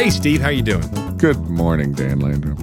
Hey, Steve, how you doing? Good morning, Dan Landrum.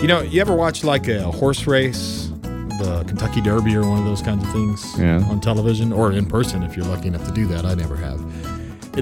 You know, you ever watch like a horse race, the Kentucky Derby or one of those kinds of things Yeah. on television or in person if you're lucky enough to do that? I never have.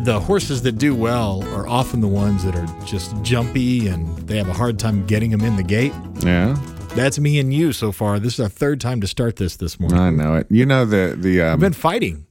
The horses that do well are often the ones that are just jumpy and they have a hard time getting them in the gate. Yeah, That's me and you so far. This is our third time to start this this morning. I know it. You know the the We've um, been fighting,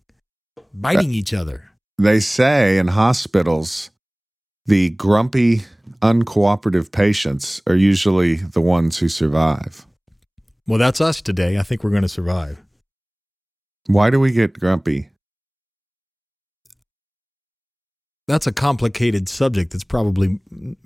biting each other. they say in hospitals the grumpy, uncooperative patients are usually the ones who survive. Well, that's us today. I think we're going to survive. Why do we get grumpy? that's a complicated subject that's probably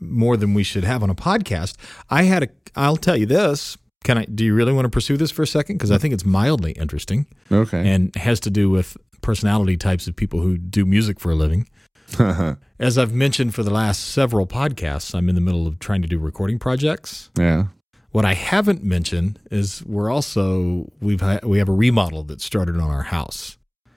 more than we should have on a podcast. I had a I'll tell you this. Can I do you really want to pursue this for a second because I think it's mildly interesting Okay. and has to do with personality types of people who do music for a living. As I've mentioned for the last several podcasts, I'm in the middle of trying to do recording projects. yeah. What I haven't mentioned is we're also we've ha- we have a remodel that started on our house.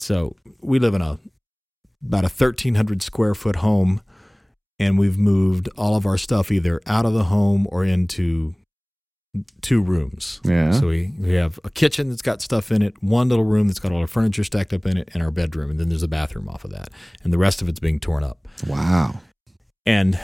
So we live in a about a thirteen hundred square foot home, and we've moved all of our stuff either out of the home or into two rooms. Yeah. So we, we have a kitchen that's got stuff in it, one little room that's got all our furniture stacked up in it, and our bedroom, and then there's a bathroom off of that, and the rest of it's being torn up wow. and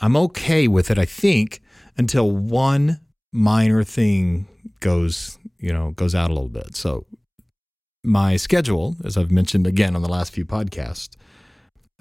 I'm okay with it. I think until one minor thing goes, you know, goes out a little bit. So my schedule, as I've mentioned again on the last few podcasts.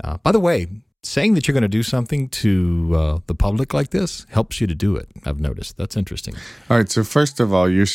Uh, by the way, saying that you're going to do something to uh, the public like this helps you to do it. I've noticed. That's interesting. All right. So first of all, you're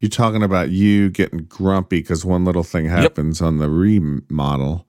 you're talking about you getting grumpy because one little thing happens on the remodel.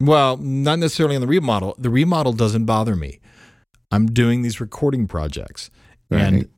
Well, not necessarily on the remodel. The remodel doesn't bother me. I'm doing these recording projects. And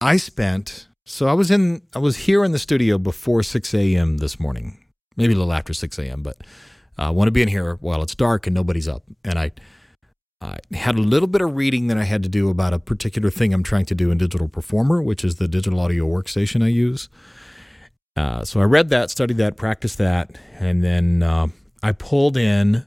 I spent so I was in I was here in the studio before six a.m. this morning, maybe a little after six a.m. But I want to be in here while it's dark and nobody's up. And I I had a little bit of reading that I had to do about a particular thing I'm trying to do in Digital Performer, which is the digital audio workstation I use. Uh, so I read that, studied that, practiced that, and then uh, I pulled in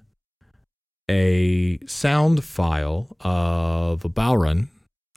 a sound file of a bodhrán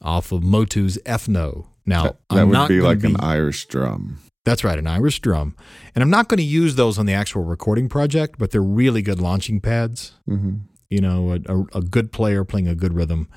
off of Motu's Ethno. Now, that that I'm would not be like an Irish drum. That's right, an Irish drum. And I'm not going to use those on the actual recording project, but they're really good launching pads. hmm You know, a, a, a good player playing a good rhythm.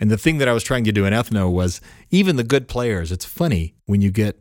And the thing that I was trying to do in Ethno was even the good players, it's funny when you get,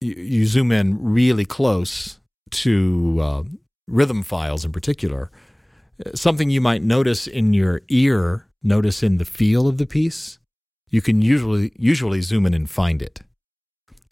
you, you zoom in really close to uh, rhythm files in particular, something you might notice in your ear, notice in the feel of the piece, you can usually usually zoom in and find it.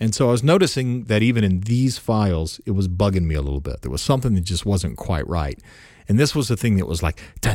And so I was noticing that even in these files, it was bugging me a little bit. There was something that just wasn't quite right. And this was the thing that was like, so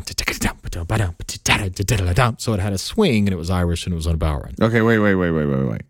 it had a swing and it was Irish and it was on a bodhrán. Okay. Wait. Wait. Wait. Wait. Wait. Wait.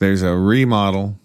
There's a remodel.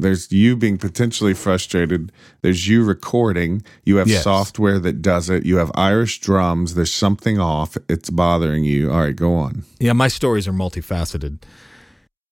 There's you being potentially frustrated. There's you recording. You have Yes. software that does it. You have Irish drums. There's something off. It's bothering you. All right, go on. Yeah, my stories are multifaceted.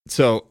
So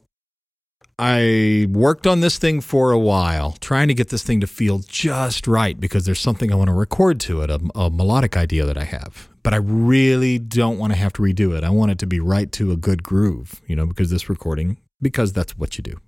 I worked on this thing for a while, trying to get this thing to feel just right because there's something I want to record to it, a, a melodic idea that I have. But I really don't want to have to redo it. I want it to be right to a good groove, you know, because this recording, because that's what you do.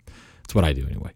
It's what I do anyway.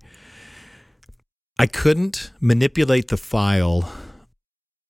I couldn't manipulate the file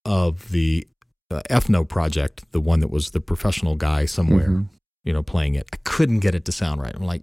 of the uh, Ethno project, the one that was the professional guy somewhere Mhm. you know, playing it. I couldn't get it to sound right. I'm like,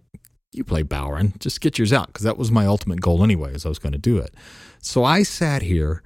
you play bodhrán, just get yours out because that was my ultimate goal anyway, as I was going to do it. So I sat here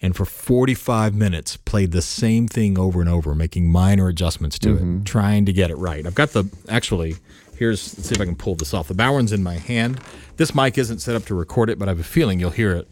and for 45 minutes played the same thing over and over, making minor adjustments to Mhm. it, trying to get it right. I've got the actually. Here's let's see if I can pull this off. The bodhrán's in my hand. This mic isn't set up to record it, but I have a feeling you'll hear it.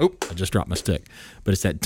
Oh, I just dropped my stick. But it's that.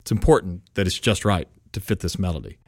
It's important that it's just right to fit this melody.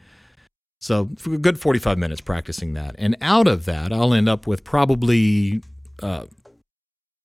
So for a good 45 minutes practicing that. And out of that, I'll end up with probably uh,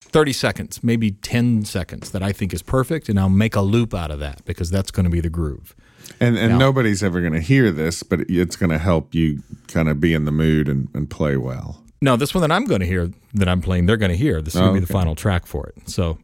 30 seconds, maybe 10 seconds that I think is perfect. And I'll make a loop out of that because that's going to be the groove. And and Now- nobody's ever going to hear this, but it's going to help you kind of be in the mood and, and play well. No, this one that I'm going to hear that I'm playing, they're going to hear. This is going to be the final track for it. So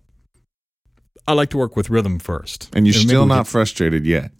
I like to work with rhythm first. And you're maybe still not frustrated yet.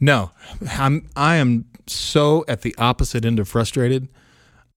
No, I'm. I am so at the opposite end of frustrated.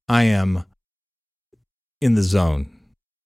I am in the zone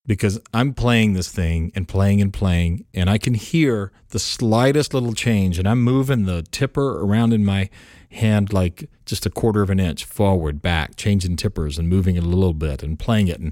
because I'm playing this thing and playing and playing, and I can hear the slightest little change, and I'm moving the tipper around in my hand like just a quarter of an inch forward, back, changing tippers and moving it a little bit and playing it and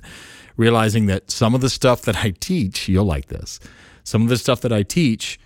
realizing that some of the stuff that I teach, you'll like this. Some of the stuff that I teach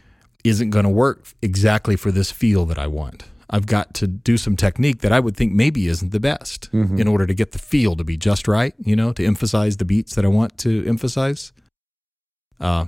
isn't going to work exactly for this feel that I want. I've got to do some technique that I would think maybe isn't the best in order to get the feel to be just right, you know, to emphasize the beats that I want to emphasize. Uh,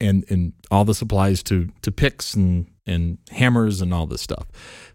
and and all this applies to to picks and and hammers and all this stuff.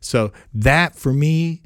So that for me,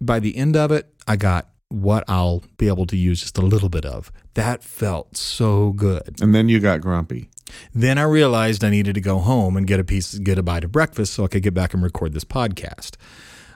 by the end of it, I got what I'll be able to use just a little bit of. That felt so good. And then you got grumpy. Then I realized I needed to go home and get a piece, get a bite of breakfast, so I could get back and record this podcast.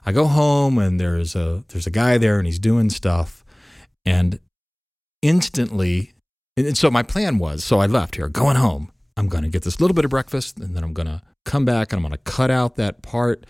I go home and there's a there's a guy there and he's doing stuff, and instantly, and so my plan was, so I left here, going home. I'm going to get this little bit of breakfast, and then I'm going to come back and I'm going to cut out that part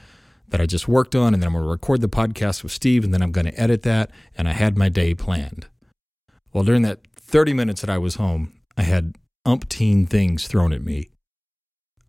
that I just worked on, and then I'm going to record the podcast with Steve, and then I'm going to edit that, and I had my day planned. Well, during that 30 minutes that I was home, I had umpteen things thrown at me.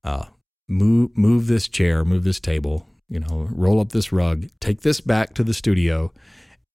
Uh, move, move this chair, move this table, you know, roll up this rug, take this back to the studio,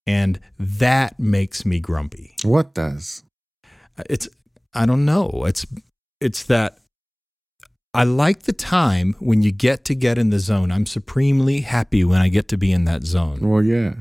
and that makes me grumpy. What does? It's, I don't know. It's, it's that I like the time when you get to get in the zone. I'm supremely happy when I get to be in that zone Well, yeah.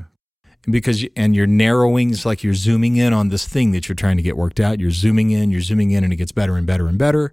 because you, and you're narrowing it's like you're zooming in on this thing that you're trying to get worked out you're zooming in you're zooming in and it gets better and better and better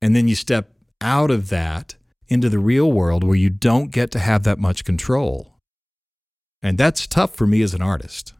and then you step out of that into the real world where you don't get to have that much control and that's tough for me as an artist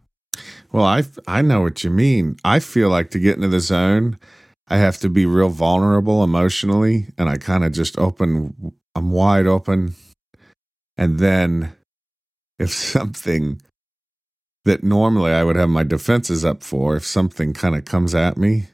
Well, I I know what you mean. I feel like to get into the zone, I have to be real vulnerable emotionally, and I kind of just open. I'm wide open, and then if something that normally I would have my defenses up for, if something kind of comes at me,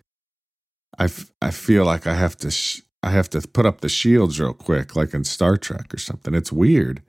I, f- I feel like I have to sh- I have to put up the shields real quick, like in Star Trek or something. It's weird.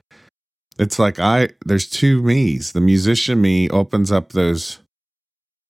It's like I there's two me's. The musician me opens up those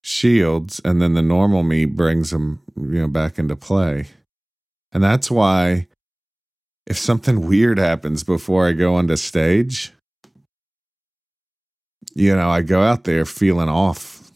shields, and then the normal me brings them, you know, back into play. And that's why if something weird happens before I go onto stage, you know, I go out there feeling off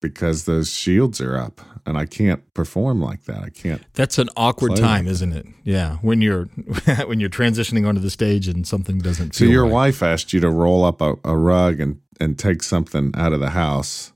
because those shields are up and I can't perform like that. I can't. that's an awkward time like isn't it yeah when you're when you're transitioning onto the stage and something doesn't So your right. wife asked you to roll up a, a rug and, and take something out of the house.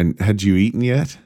And had you eaten yet?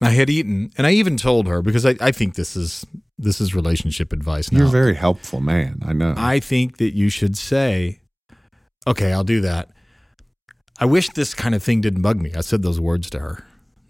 I had eaten, and I even told her because I, I think this is this is relationship advice. Now. You're a very helpful man. I know. I think that you should say, "Okay, I'll do that." I wish this kind of thing didn't bug me. I said those words to her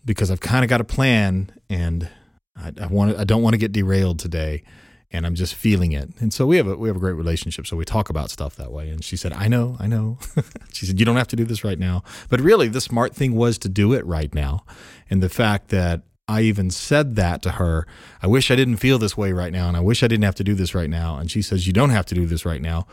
because I've kind of got a plan, and I, I want I don't want to get derailed today, and I'm just feeling it. And so we have a we have a great relationship. So we talk about stuff that way. And she said, "I know, I know." she said, "You don't have to do this right now." But really, the smart thing was to do it right now, and the fact that. I even said that to her. I wish I didn't feel this way right now, and I wish I didn't have to do this right now. And she says, You don't have to do this right now.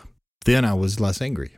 Then I was less angry.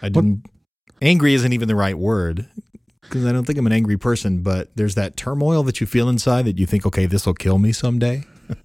I didn't. Angry isn't even the right word because I don't think I'm an angry person, but there's that turmoil that you feel inside that you think, okay, this will kill me someday.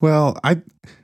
Well, I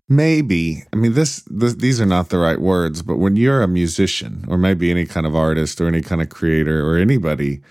maybe. I mean, this, this these are not the right words, but when you're a musician, or maybe any kind of artist, or any kind of creator, or anybody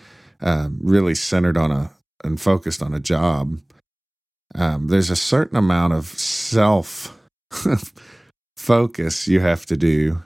um, really centered on a and focused on a job, um, there's a certain amount of self focus you have to do,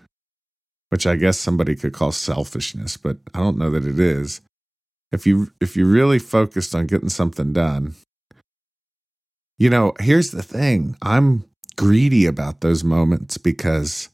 which I guess somebody could call selfishness, but I don't know that it is. If you if you really focused on getting something done, you know, here's the thing. I'm greedy about those moments because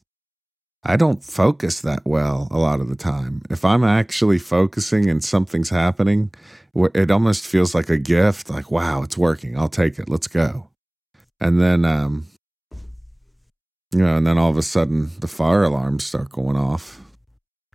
I don't focus that well a lot of the time. If I'm actually focusing and something's happening, it almost feels like a gift like, wow, it's working. I'll take it. Let's go. And then, um, you know, and then all of a sudden the fire alarms start going off.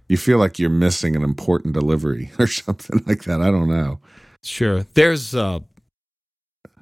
You feel like you're missing an important delivery or something like that. I don't know. Sure. There's uh,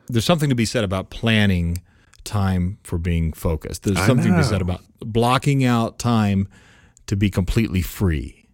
there's something to be said about planning time for being focused. There's I something to be said about blocking out time to be completely free.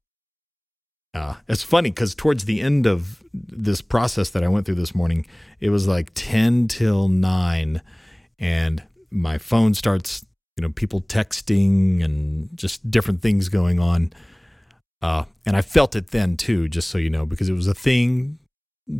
Uh, it's funny because towards the end of this process that I went through this morning, it was like 10 till 9, and my phone starts, you know, people texting and just different things going on. Uh, and I felt it then too, just so you know, because it was a thing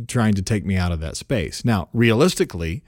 trying to take me out of that space. Now, realistically,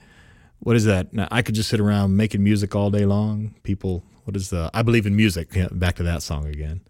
what is that? Now, I could just sit around making music all day long. People, what is the? I believe in music. Yeah, back to that song again.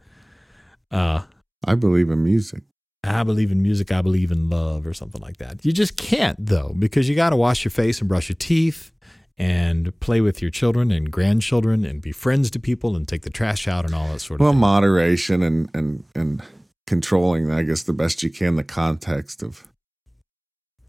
Uh, I believe in music. I believe in music. I believe in love, or something like that. You just can't though, because you got to wash your face and brush your teeth, and play with your children and grandchildren, and be friends to people, and take the trash out, and all that sort of Well, thing. moderation and and and controlling, I guess, the best you can the context of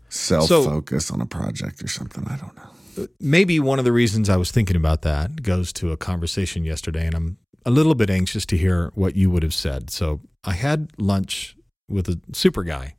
self focus on a project or something. I don't know. Uh, maybe one of the reasons I was thinking about that goes to a conversation yesterday, and I'm a little bit anxious to hear what you would have said. So I had lunch with a super guy.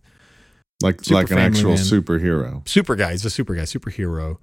Like Super like an actual man. superhero. Super guy, he's a super guy, superhero.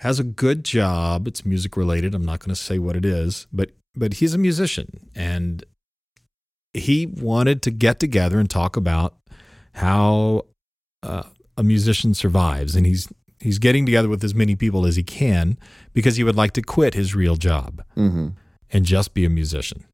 Has a good job. It's music related. I'm not going to say what it is, but but he's a musician, and he wanted to get together and talk about how uh, a musician survives, and he's he's getting together with as many people as he can because he would like to quit his real job hmm and just be a musician.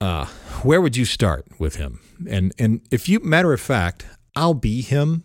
Uh, where would you start with him? And and if you matter of fact, I'll be him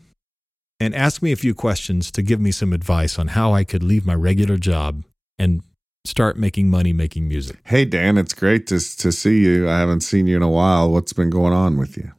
and ask me a few questions to give me some advice on how I could leave my regular job and start making money making music. Hey Dan, it's great to to see you. I haven't seen you in a while. What's been going on with you?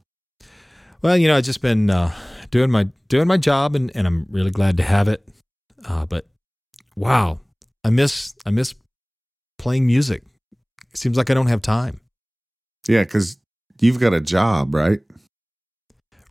Well, you know, I've just been uh, doing my doing my job, and, and I'm really glad to have it. Uh, but wow, I miss I miss playing music. It seems like I don't have time. Yeah, because you've got a job, right?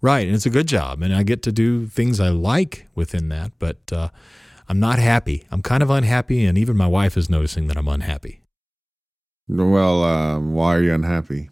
Right, and it's a good job, and I get to do things I like within that. But uh, I'm not happy. I'm kind of unhappy, and even my wife is noticing that I'm unhappy. Well, uh, why are you unhappy?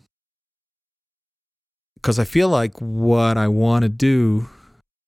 because I feel like what I want to do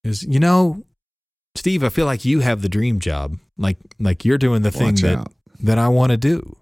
is, you know, Steve, I feel like you have the dream job. Like like you're doing the thing that out. that I want to do.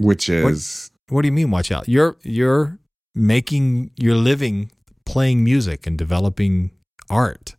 Which is What do you mean watch out? You're you're making your living playing music and developing art.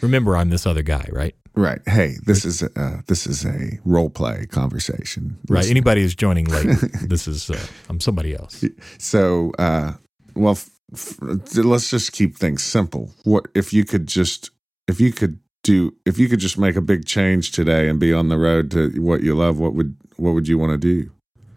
Remember I'm this other guy, right? right. Hey, this is uh, this is a role play conversation. Right. Anybody who's joining late, this is uh, I'm somebody else. So, uh, well, f- f- let's just keep things simple. What if you could just, if you could do, if you could just make a big change today and be on the road to what you love, what would, what would you want to do?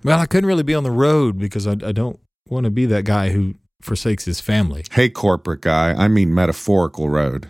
Well, I couldn't really be on the road because I, I don't want to be that guy who forsakes his family. Hey, corporate guy, I mean metaphorical road.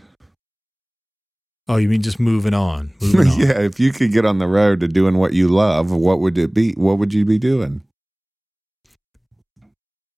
Oh, you mean just moving on? Moving on. yeah, if you could get on the road to doing what you love, what would it be? What would you be doing?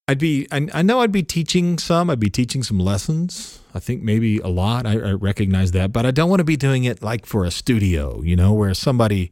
I'd be, I, I know I'd be teaching some. I'd be teaching some lessons. I think maybe a lot. I, I recognize that, but I don't want to be doing it like for a studio, you know, where somebody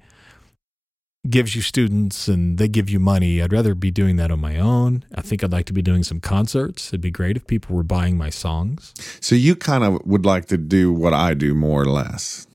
gives you students and they give you money. I'd rather be doing that on my own. I think I'd like to be doing some concerts. It'd be great if people were buying my songs. So you kind of would like to do what I do more or less.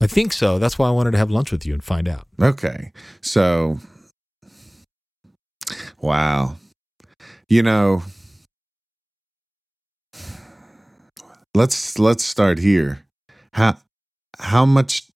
I think so. That's why I wanted to have lunch with you and find out. Okay. So, wow. You know, let's let's start here. How how much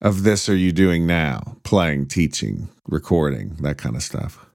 of this are you doing now? Playing, teaching, recording, that kind of stuff.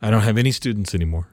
I don't have any students anymore.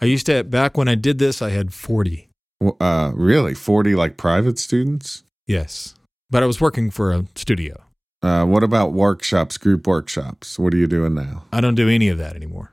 I used to, back when I did this, I had 40. W- Uh, really, forty like private students. Yes. But I was working for a studio. Uh, what about workshops, group workshops? What are you doing now? I don't do any of that anymore.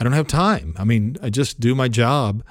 I don't have time. I mean, I just do my job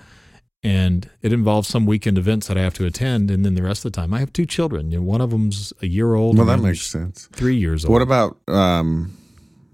and it involves some weekend events that I have to attend. And then the rest of the time, I have two children. You know, one of them's a year old. Well, that makes sense. Three years old. What about um,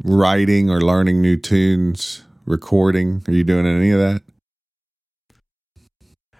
writing or learning new tunes, recording? Are you doing any of that?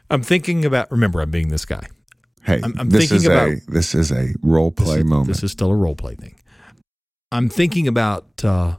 I'm thinking about, remember, I'm being this guy. Hey, I'm- I'm this thinking is about- a this is a role This play is, moment. This is still a role play thing. I'm thinking about uh,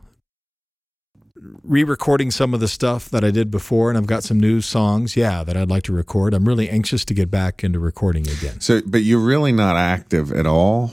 re-recording some of the stuff that I did before, and I've got some new songs, yeah, that I'd like to record. I'm really anxious to get back into recording again. So, but you're really not active at all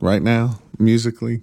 right now, musically.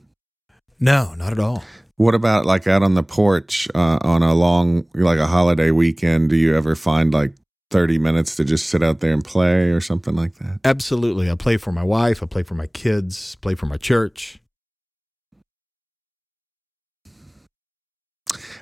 No, not at all. What about like out on the porch uh, on a long, like a holiday weekend? Do you ever find like 30 minutes to just sit out there and play or something like that? Absolutely. I play for my wife, I play for my kids, play for my church.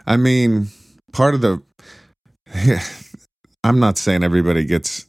I mean, part of the. I'm not saying everybody gets.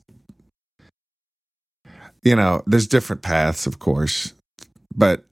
You know, there's different paths, of course. But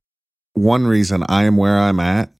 one reason I am where I'm at,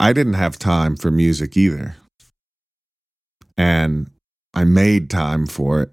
I didn't have time for music either. And I made time for it,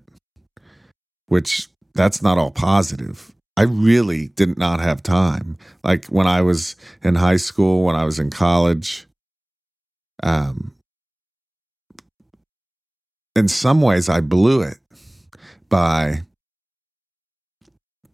which that's not all positive. I really did not have time. Like when I was in high school, when I was in college, um, in some ways, I blew it by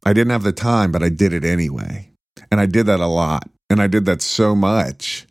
I didn't have the time, but I did it anyway. And I did that a lot. And I did that so much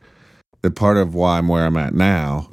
that part of why I'm where I'm at now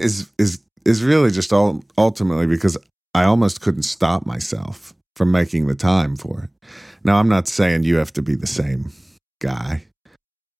is is is really just all ultimately because I almost couldn't stop myself from making the time for it. Now I'm not saying you have to be the same guy,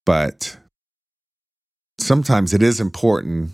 but sometimes it is important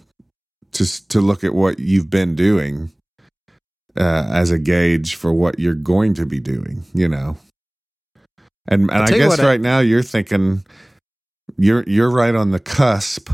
to to look at what you've been doing uh, as a gauge for what you're going to be doing. You know, and and I guess right I, now you're thinking you're you're right on the cusp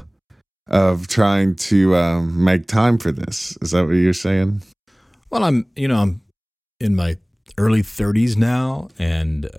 of trying to um, make time for this. Is that what you're saying? Well, I'm you know I'm in my early 30s now, and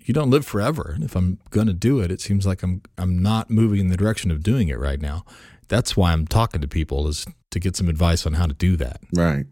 you don't live forever. And if I'm going to do it, it seems like I'm I'm not moving in the direction of doing it right now. That's why I'm talking to people is to get some advice on how to do that. Right.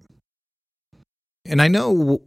And I know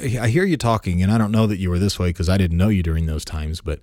I hear you talking and I don't know that you were this way because I didn't know you during those times, but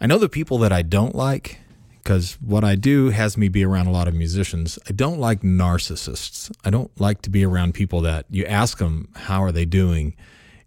I know the people that I don't like because what I do has me be around a lot of musicians. I don't like narcissists. I don't like to be around people that you ask them how are they doing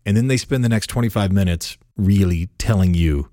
and then they spend the next 25 minutes really telling you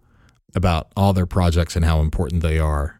about all their projects and how important they are,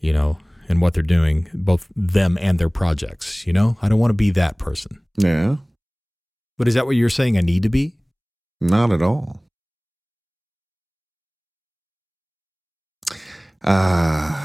you know, and what they're doing, both them and their projects. You know, I don't want to be that person. Yeah. But is that what you're saying I need to be? Not at all. Ah.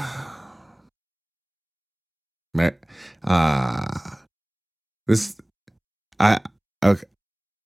Uh, uh, this, I, okay.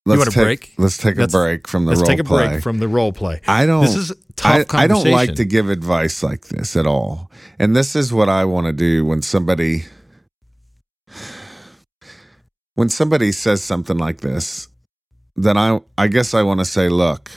Let's you want take, a break? Let's take let's, a break from the role play. let's role take a play. break from the role play. I don't. This is tough I, I don't like to give advice like this at all. And this is what I want to do when somebody when somebody says something like this. Then I I guess I want to say, look,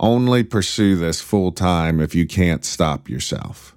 only pursue this full time if you can't stop yourself.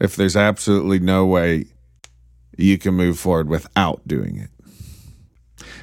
If there's absolutely no way you can move forward without doing it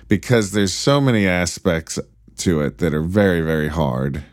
because there's so many aspects to it that are very very hard.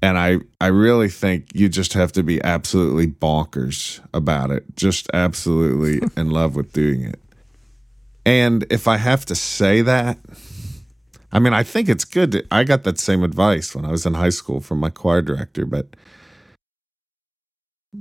And i i really think you just have to be absolutely bonkers about it just absolutely in love with doing it. And if i have to say that i mean i think it's good to, i got that same advice when i was in high school from my choir director but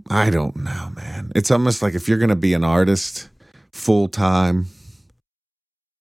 i don't know man. It's almost like if you're going to be an artist full time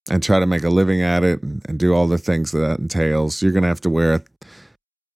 and try to make a living at it and, and do all the things that that entails, you're gonna have to wear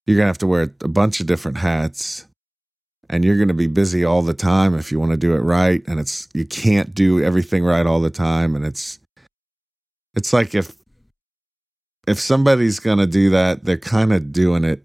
you're gonna have to wear a bunch of different hats and you're going to be busy all the time if you want to do it right and it's you can't do everything right all the time and it's it's like if if somebody's going to do that they're kind of doing it.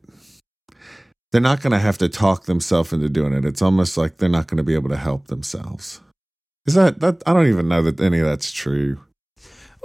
They're not going to have to talk themselves into doing it. It's almost like they're not going to be able to help themselves. Is that that i don't even know that any of that's true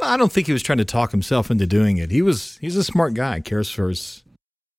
I don't think he was trying to talk himself into doing it. He was he's a smart guy, cares for his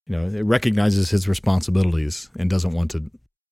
you know, recognizes his responsibilities and doesn't want to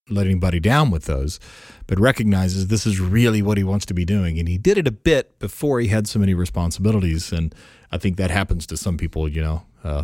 let anybody down with those, but recognizes this is really what he wants to be doing. And he did it a bit before he had so many responsibilities. And I think that happens to some people, you know, uh,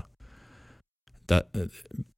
that, uh,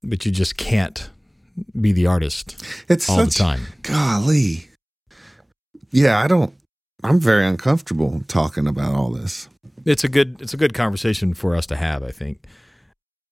but you just can't be the artist it's all such, the time. Golly. Yeah, I don't, I'm very uncomfortable talking about all this. It's a good it's a good conversation for us to have. I think.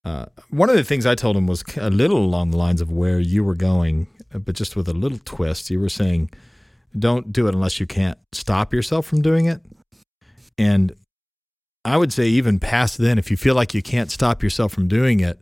Uh, one of the things I told him was a little along the lines of where you were going. but just with a little twist. You were saying, don't do it unless you can't stop yourself from doing it. And I would say, even past then, if you feel like you can't stop yourself from doing it,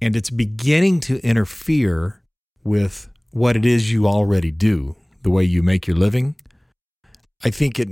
and it's beginning to interfere with what it is you already do, the way you make your living, I think it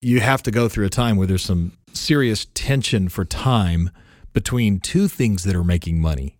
you have to go through a time where there's some serious tension for time between two things that are making money.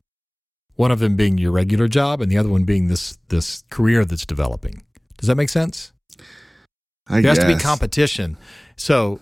One of them being your regular job and the other one being this this career that's developing. Does that make sense? I there guess. has to be competition. So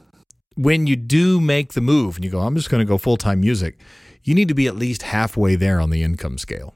when you do make the move and you go, I'm just going to go full time music, you need to be at least halfway there on the income scale.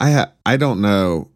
I ha- I don't know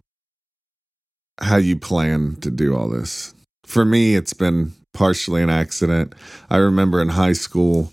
how you plan to do all this. For me, it's been partially an accident. I remember in high school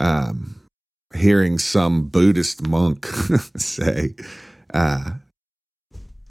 um, hearing some Buddhist monk say uh,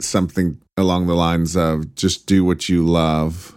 something along the lines of just do what you love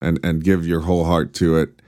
and and give your whole heart to it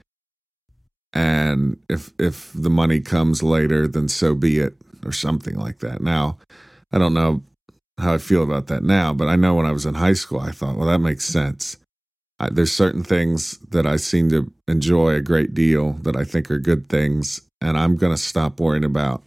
and if if the money comes later then so be it or something like that now i don't know how i feel about that now but i know when i was in high school i thought well that makes sense I, there's certain things that i seem to enjoy a great deal that i think are good things and i'm going to stop worrying about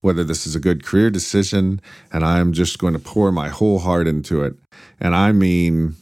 whether this is a good career decision and i'm just going to pour my whole heart into it and i mean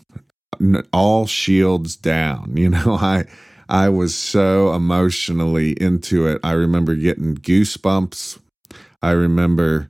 all shields down you know i I was so emotionally into it. I remember getting goosebumps. I remember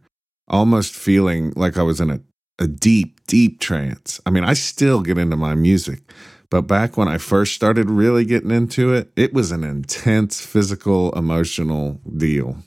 almost feeling like I was in a, a deep, deep trance. I mean, I still get into my music, but back when I first started really getting into it, it was an intense physical, emotional deal.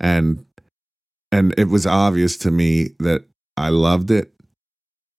And and it was obvious to me that I loved it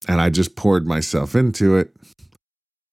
and I just poured myself into it.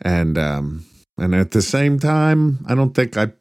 And um and at the same time, I don't think I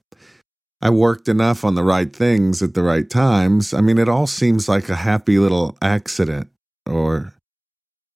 I worked enough on the right things at the right times. I mean, it all seems like a happy little accident or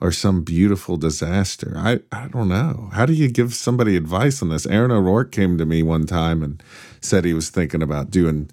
or some beautiful disaster. I, I don't know. How do you give somebody advice on this? Aaron O'Rourke came to me one time and said he was thinking about doing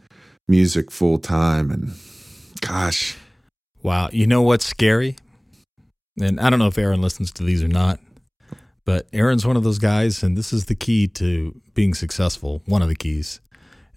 music full time and gosh. Wow. You know what's scary? And I don't know if Aaron listens to these or not, but Aaron's one of those guys, and this is the key to being successful. One of the keys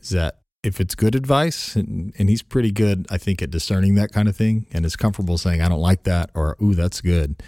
is that if it's good advice, and, and he's pretty good, I think, at discerning that kind of thing, and is comfortable saying, I don't like that, or, ooh, that's good,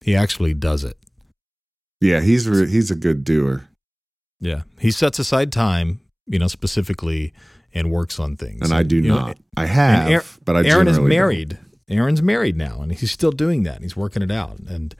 he actually does it. Yeah, he's re- he's a good doer. Yeah. He sets aside time, you know, specifically and works on things. And I do you know, not. I have, Aaron- but I Aaron is generally don't. married. Aaron's married now, and he's still doing that. And he's working it out, and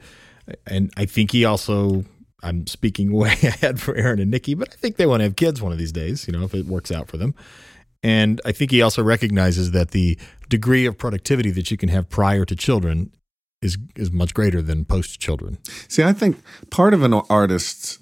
and I think he also. I'm speaking way ahead for Aaron and Nikki, but I think they want to have kids one of these days. You know, if it works out for them. And I think he also recognizes that the degree of productivity that you can have prior to children is is much greater than post children. See, I think part of an artist's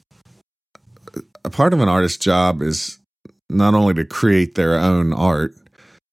a part of an artist's job is not only to create their own art,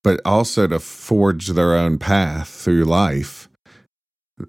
but also to forge their own path through life.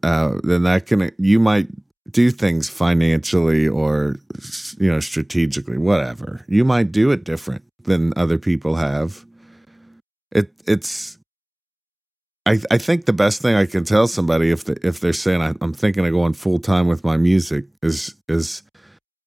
Uh, then that can you might do things financially or you know strategically, whatever. You might do it different than other people have. It it's. I, I think the best thing I can tell somebody if the, if they're saying I, I'm thinking of going full time with my music is is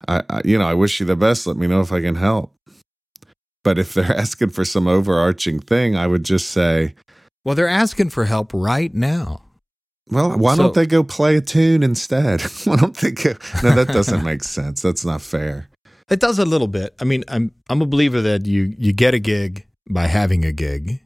I, I you know I wish you the best. Let me know if I can help. But if they're asking for some overarching thing, I would just say, Well, they're asking for help right now. Well, um, why So- don't they go play a tune instead? why don't they go? No, that doesn't make sense. That's not fair. It does a little bit. I mean, I'm I'm a believer that you you get a gig by having a gig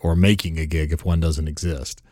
or making a gig if one doesn't exist.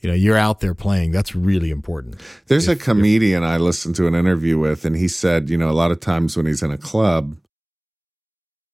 You know, you're out there playing. That's really important. There's If- a comedian I listened to an interview with, and he said, you know, a lot of times when he's in a club,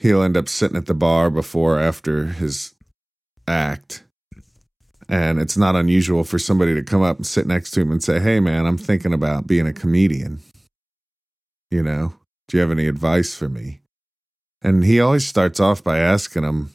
he'll end up sitting at the bar before or after his act. And it's not unusual for somebody to come up and sit next to him and say, Hey, man, I'm thinking about being a comedian. You know, do you have any advice for me? And he always starts off by asking him,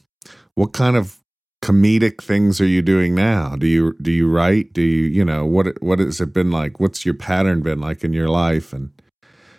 What kind of comedic things are you doing now? Do you do you write? Do you you know what what has it been like? What's your pattern been like in your life? And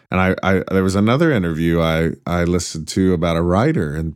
and I, I there was another interview I I listened to about a writer and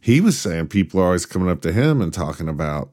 he was saying people are always coming up to him and talking about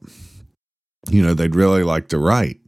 you know, they'd really like to write.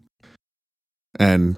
And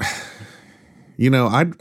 you know, I'd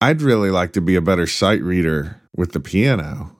I'd really like to be a better sight reader with the piano.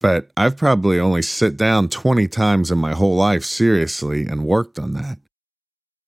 But I've probably only sit down 20 times in my whole life seriously and worked on that.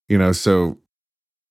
You know, so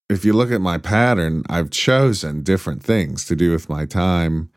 if you look at my pattern, I've chosen different things to do with my time.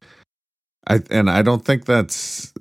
I and I don't think that's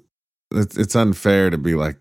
it's, unfair to be like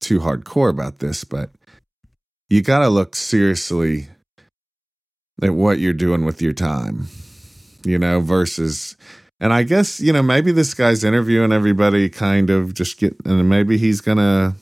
too hardcore about this, but you got to look seriously at what you're doing with your time, you know, versus. And I guess, you know, maybe this guy's interviewing everybody kind of just get, and maybe he's going to,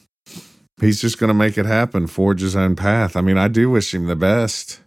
he's just going to make it happen, forge his own path. I mean, I do wish him the best.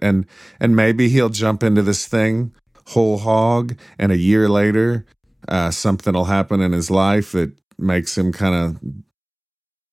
And, and maybe he'll jump into this thing whole hog, and a year later, uh, something will happen in his life that makes him kind of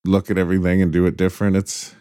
look at everything and do it different. It's,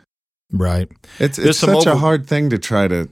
Right. it's, it's such a hard thing to try to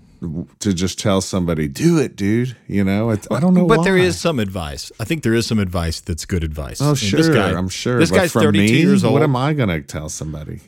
to just tell somebody do it dude you know it's, i don't know But there why. is some advice. I think there is some advice that's good advice. oh And sure guy, i'm sure This but guy's 32 me, years old. what am i going to tell somebody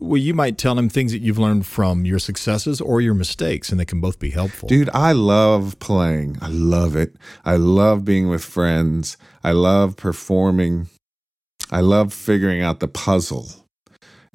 Well, you might tell him things that you've learned from your successes or your mistakes, and they can both be helpful. dude i love playing i love it i love being with friends i love performing i love figuring out the puzzle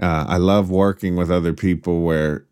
uh, i love working with other people where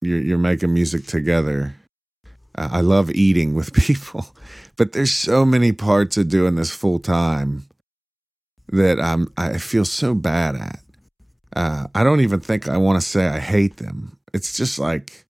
you're, you're making music together uh, i love eating with people but there's so many parts of doing this full time that i'm i feel so bad at uh, i don't even think i want to say i hate them it's just like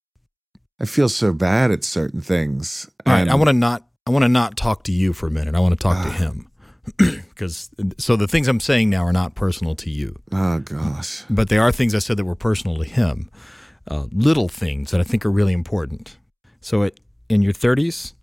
i feel so bad at certain things All right, I want to not. I want to not talk to you for a minute. I want to talk to Ah. him because so the things I'm saying now are not personal to you, oh gosh but they are things I said that were personal to him. Uh, little things that I think are really important. So, it, in your 30s,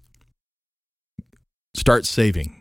start saving,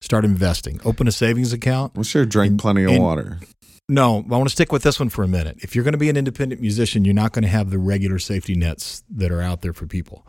start investing, open a savings account. well sure drink And- plenty of and- water No, I want to stick with this one for a minute. If you're going to be an independent musician, you're not going to have the regular safety nets that are out there for people.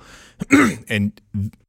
and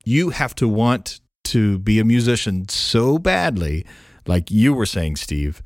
you have to want to be a musician so badly, like you were saying, Steve,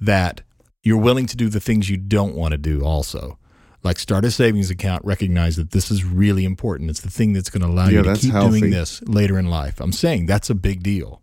that you're willing to do the things you don't want to do also. Like start a savings account, recognize that this is really important. It's the thing that's going to allow Yeah, you to keep healthy. doing this later in life. I'm saying that's a big deal.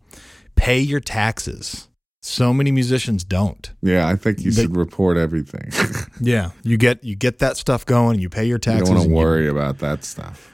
Pay your taxes. So many musicians don't. yeah i think you They- should report everything Yeah, you get you get that stuff going. You pay your taxes. you don't want to and you- worry about that stuff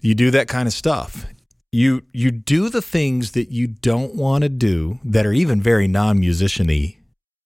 You, do that kind of stuff. You you do the things that you don't want to do that are even very non-musiciany,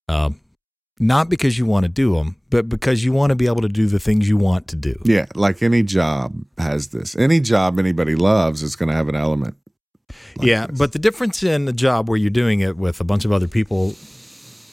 um, not because you want to do them, but because you want to be able to do the things you want to do. yeah like any job has this any job anybody loves is going to have an element like yeah, this. but the difference in a job where you're doing it with a bunch of other people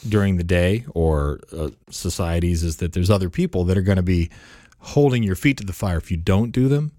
during the day or uh, societies is that there's other people that are going to be holding your feet to the fire if you don't do them.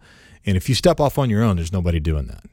And if you step off on your own, there's nobody doing that.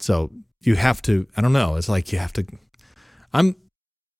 So you have to, I don't know, it's like you have to, I'm,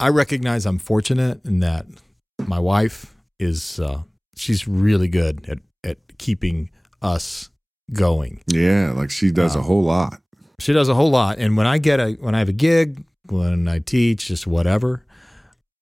I recognize I'm fortunate in that my wife is, uh, she's really good at, at keeping us going. yeah like she does a whole lot She does a whole lot. And when I get a when I have a gig, when I teach, just whatever,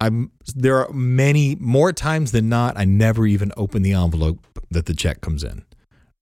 I'm there are many more times than not I never even open the envelope that the check comes in.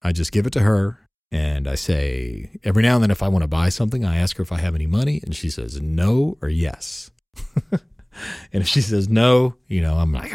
I just give it to her and I say every now and then if I want to buy something, I ask her if I have any money and she says no or yes. and if she says no, you know, I'm like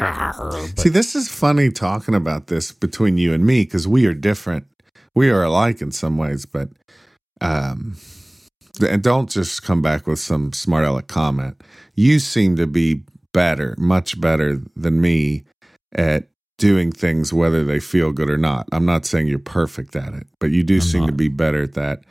See, this is funny talking about this between you and me because we are different. We are alike in some ways, but um, and don't just come back with some smart aleck comment. You seem to be better, much better than me at doing things whether they feel good or not. I'm not saying you're perfect at it, but you do I'm seem to be better at that.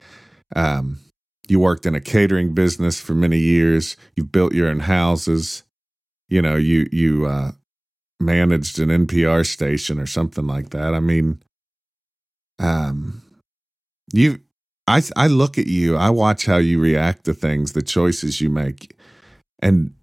Um, you worked in a catering business for many years. You've built your own houses. You know, you you uh, managed an NPR station or something like that. I mean, um, you, I, I look at you, I watch how you react to things, the choices you make, and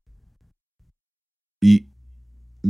you,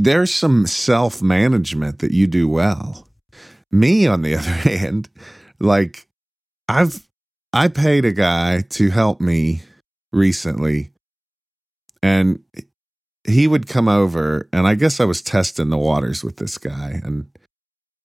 there's some self management that you do well. Me, on the other hand, like I've, I paid a guy to help me recently and he would come over, and I guess I was testing the waters with this guy, and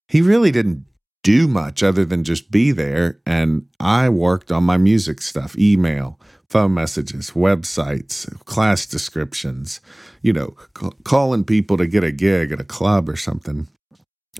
he really didn't do much other than just be there. And I worked on my music stuff, email, phone messages, websites, class descriptions, you know, c- calling people to get a gig at a club or something.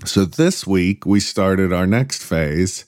So this week we started our next phase,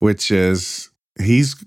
which is he's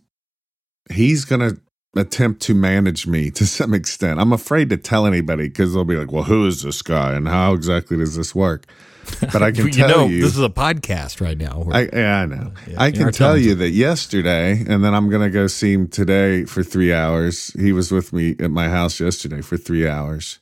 he's going to attempt to manage me to some extent. I'm afraid to tell anybody because they'll be like, "Well, who is this guy and how exactly does this work?" But I can you tell know, you, this is a podcast right now. I, yeah, I know. Yeah, I can tell you that yesterday, and then I'm going to go see him today for three hours. He was with me at my house yesterday for three hours.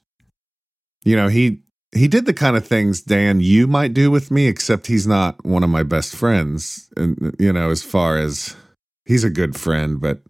You know, he he did the kind of things Dan you might do with me, except he's not one of my best friends. And you know, as far as he's a good friend, but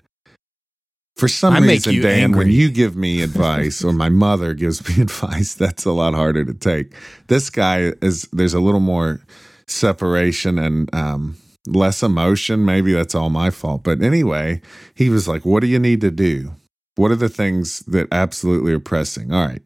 for some I reason, Dan, when you give me advice or my mother gives me advice, that's a lot harder to take. This guy is there's a little more separation and um, less emotion. Maybe that's all my fault. But anyway, he was like, What do you need to do? What are the things that absolutely are pressing? All right.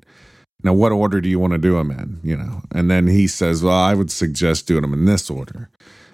Now, what order do you want to do them in? You know, and then he says, Well, I would suggest doing them in this order.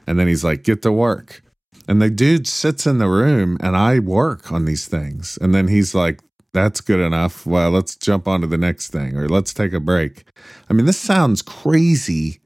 And then he's like, Get to work. And the dude sits in the room and I work on these things. And then he's like, That's good enough. Well, let's jump on to the next thing or let's take a break. I mean, this sounds crazy,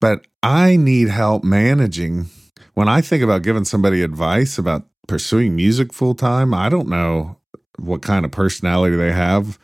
but I need help managing. When I think about giving somebody advice about pursuing music full time, I don't know what kind of personality they have.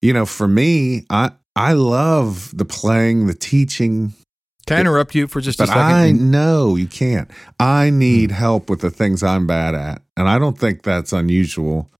You know, for me, I I love the playing, the teaching, Can I interrupt you for just a but second? I know you can't. I need help with the things I'm bad at. And I don't think that's unusual.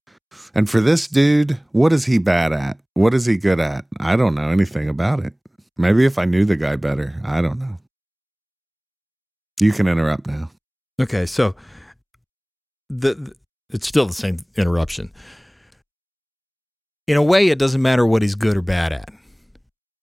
And for this dude, what is he bad at? What is he good at? I don't know anything about it. Maybe if I knew the guy better, I don't know. You can interrupt now. Okay, so the, the- it's still the same interruption. In a way, it doesn't matter what he's good or bad at.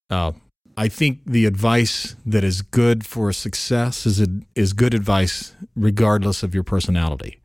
Uh, I think the advice that is good for success is a, is good advice regardless of your personality.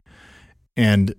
And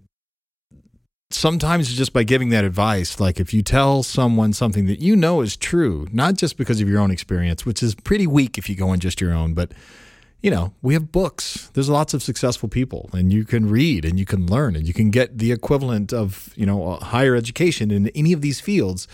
sometimes just by giving that advice, like if you tell someone something that you know is true, not just because of your own experience, which is pretty weak if you go on just your own, but you know, we have books. There's lots of successful people, and you can read and you can learn and you can get the equivalent of, you know, higher education in any of these fields,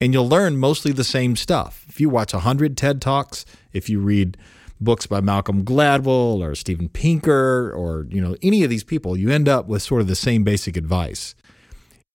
and you'll learn mostly the same stuff. If you watch 100 TED Talks, if you read books by Malcolm Gladwell or Steven Pinker or, you know, any of these people, you end up with sort of the same basic advice.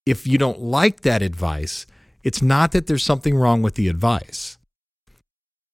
If you don't like that advice, it's not that there's something wrong with the advice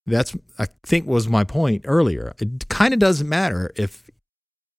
that's I think was my point earlier. It kind of doesn't matter if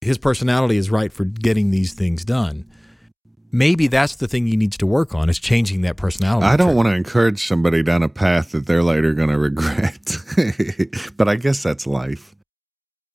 his personality is right for getting these things done. Maybe that's the thing he needs to work on is changing that personality. I don't want to encourage somebody down a path that they're later going to regret. but I guess that's life.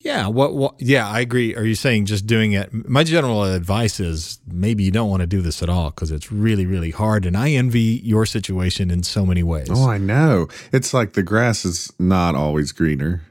Yeah, what, what? Yeah, I agree. Are you saying just doing it? My general advice is maybe you don't want to do this at all because it's really, really hard. And I envy your situation in so many ways. Oh, I know. It's like the grass is not always greener.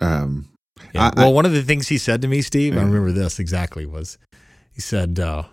Um, Yeah. I- well, one of the things he said to me, Steve, I remember this exactly was he said, uh,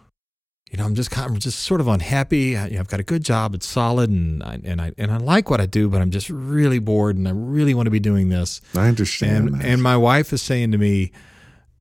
you know, I'm just kind of just sort of unhappy. I, you know, I've got a good job; it's solid, and I, and I and I like what I do, but I'm just really bored, and I really want to be doing this. I understand And that. and my wife is saying to me,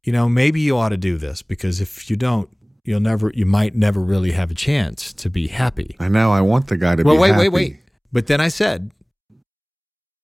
you know, maybe you ought to do this because if you don't, you'll never, you might never really have a chance to be happy. I know. I want the guy to be. Well, wait, happy. wait, wait. But then I said,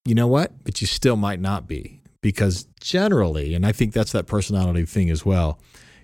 you know what? But you still might not be because generally, and I think that's that personality thing as well,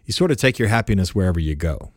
you sort of take your happiness wherever you go.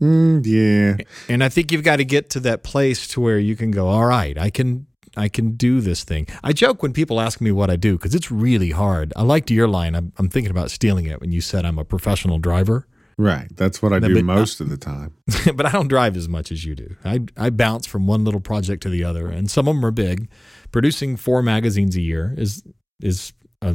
Mm, yeah. And I think you've got to get to that place to where you can go, all right, I can I can do this thing. I joke when people ask me what I do because it's really hard. I liked your line. I'm, I'm thinking about stealing it when you said I'm a professional driver, Right. That's what I do but- uh, most of the time. but I don't drive as much as you do. I, I bounce from one little project to the other, and some of them are big. Producing four magazines a year is is a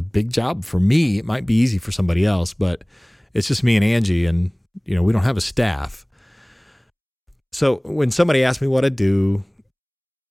big job for me. It might be easy for somebody else, but it's just me and Angie, and you know we don't have a staff. So when somebody asks me what I do,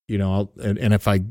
you know, I'll, and, and if I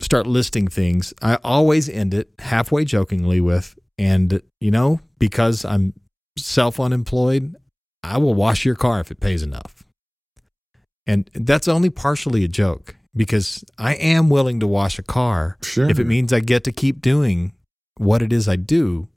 start listing things, I always end it halfway jokingly with, and you know, because I'm self unemployed, I will wash your car if it pays enough. And that's only partially a joke because I am willing to wash a car Sure. if it means I get to keep doing what it is I do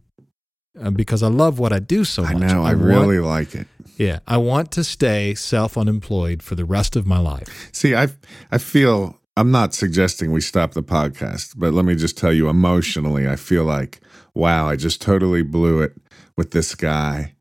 uh, because I love what I do so much. I know. I want- really like it. yeah, I want to stay self unemployed for the rest of my life. See, I I feel I'm not suggesting we stop the podcast, but let me just tell you emotionally, I feel like wow, I just totally blew it with this guy.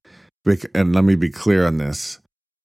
And let me be clear on this.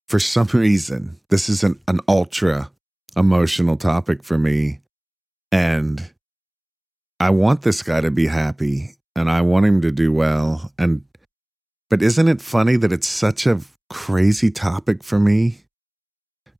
For some reason, this is an, an ultra emotional topic for me. And I want this guy to be happy and I want him to do well. And but isn't it funny that it's such a crazy topic for me?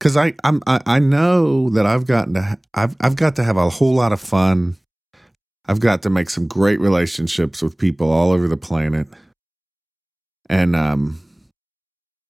because I I'm I, I know that I've gotten to I've I've got to have a whole lot of fun. I've got to make some great relationships with people all over the planet, and um,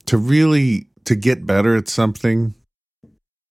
to really to get better at something,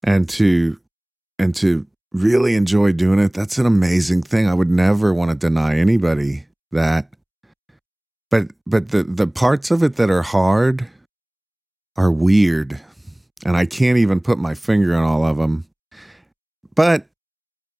and to and to really enjoy doing it. That's an amazing thing. I would never want to deny anybody that. But but the the parts of it that are hard are weird and I can't even put my finger on all of them. But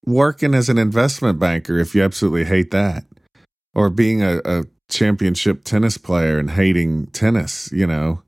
working as an investment banker, if you absolutely hate that, or being a, a championship tennis player and hating tennis, you know,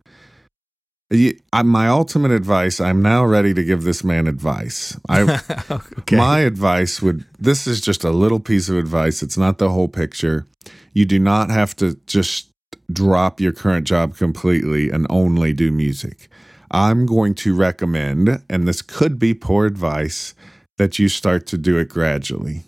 my ultimate advice. I'm now ready to give this man advice. I okay. my advice would this is just a little piece of advice. It's not the whole picture. You do not have to just drop your current job completely and only do music. I'm going to recommend, and this could be poor advice, that you start to do it gradually.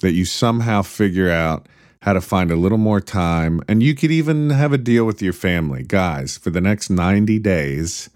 That you somehow figure out how to find a little more time. And you could even have a deal with your family. Guys, for the next 90 days,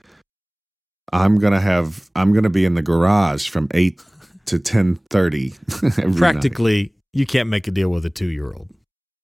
I'm gonna have I'm gonna be in the garage from eight to ten thirty. Practically, you can't make a deal with a two year old.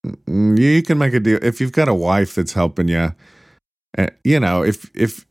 Mm, you can make a deal if you've got a wife that's helping you. Uh, you know, if if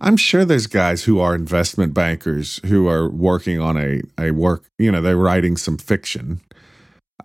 I'm sure there's guys who are investment bankers who are working on a a work. You know, they're writing some fiction.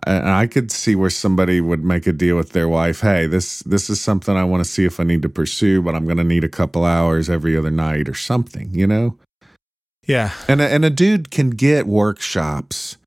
And I could see where somebody would make a deal with their wife. Hey, this this is something I want to see if I need to pursue, but I'm going to need a couple hours every other night or something. You know. Yeah. And a, and a dude can get workshops,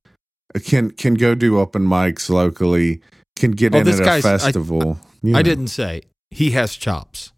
uh, can can go do open mics locally, can get Oh, in this at a guy's- I- festival. you I didn't say he has chops.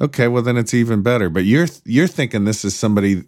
Okay, well then it's even better. But you're you're thinking this is somebody.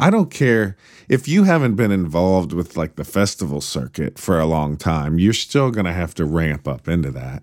I don't care if you haven't been involved with like the festival circuit for a long time. You're still going to have to ramp up into that.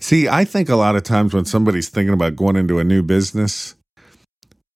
See, I think a lot of times when somebody's thinking about going into a new business,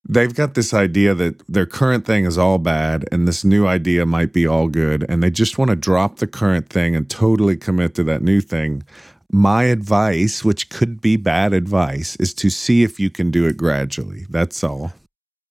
they've got this idea that their current thing is all bad and this new idea might be all good, and they just want to drop the current thing and totally commit to that new thing. My advice, which could be bad advice, is to see if you can do it gradually. That's all.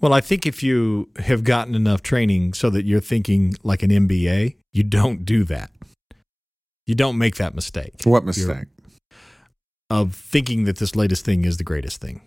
Well, I think if you have gotten enough training so that you're thinking like an MBA, you don't do that. You don't make that mistake What mistake? of thinking that this latest thing is the greatest thing.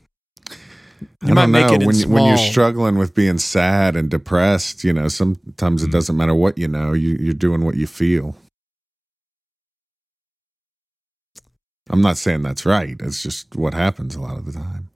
I You might don't make know. it when, you- when you're struggling with being sad and depressed, you know, sometimes it Mhm. doesn't matter what you know. You, you're doing what you feel. I'm not saying that's right. It's just what happens a lot of the time.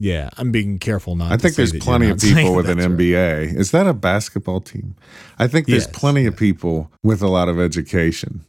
Yeah, I'm being careful not. I to think say there's that plenty of people with an that's right. MBA. Is that a basketball team? I think there's Yes, plenty of people with a lot of education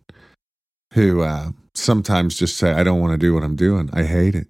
who uh, sometimes just say, "I don't want to do what I'm doing. I hate it."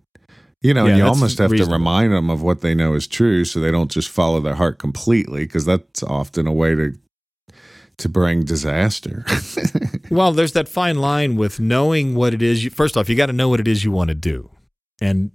You know, Yeah, and you almost have reasonable. to remind them of what they know is true, so they don't just follow their heart completely, because that's often a way to to bring disaster. Well, there's that fine line with knowing what it is. You, first off, you got to know what it is you want to do. And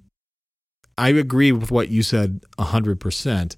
I agree with what you said 100%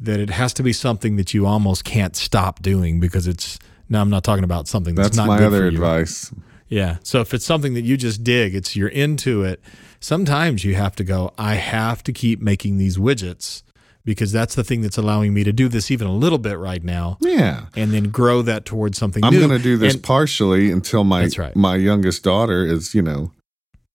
that it has to be something that you almost can't stop doing because it's, now I'm not talking about something that's, that's not my good other for you. advice. Yeah. So if it's something that you just dig, it's you're into it. Sometimes you have to go, I have to keep making these widgets because that's the thing that's allowing me to do this even a little bit right now Yeah. and then grow that towards something I'm new. going to do this And- partially until my right. my youngest daughter is, you know.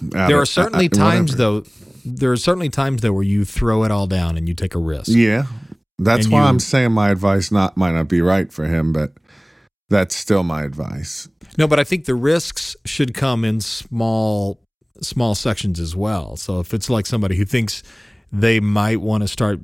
There are certainly times whatever. though there are certainly times though where you throw it all down and you take a risk Yeah, that's And why you- I'm saying my advice not might not be right for him, but that's still my advice. no but i think the risks should come in small small sections as well so if it's like somebody who thinks they might want to start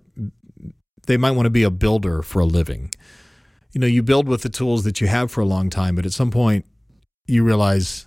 they might want to be a builder for a living. You know, you build with the tools that you have for a long time, but at some point you realize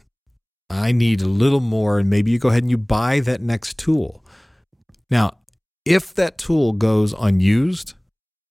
I need a little more and maybe you go ahead and you buy that next tool. Now, if that tool goes unused,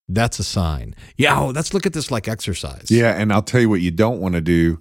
that's a sign. Yeah, oh, let's look at this like exercise. Yeah, and I'll tell you what you don't want to do.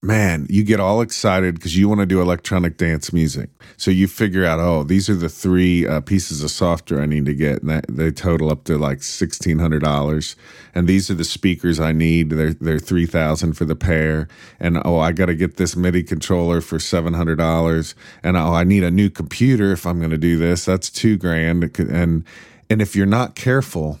Man, you get all excited because you want to do electronic dance music. So you figure out, oh, these are the three uh, pieces of software I need to get, and that, they total up to like sixteen hundred dollars. And these are the speakers I need; they're they're three thousand for the pair. And oh, I got to get this MIDI controller for seven hundred dollars. And oh, I need a new computer if I'm going to do this. That's two grand. And and if you're not careful,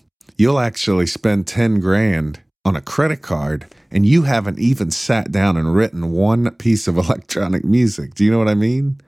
you'll actually spend 10 grand on a credit card and you haven't even sat down and written one piece of electronic music. Do you know what I mean?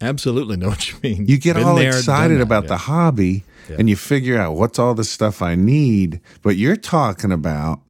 Absolutely know what you mean. You get Been all there, excited about yeah. the hobby yeah. and you figure out what's all the stuff I need, but you're talking about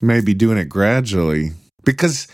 maybe doing it gradually because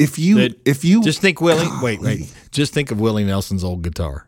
if you if you just think Willie wait wait just think of Willie Nelson's old guitar.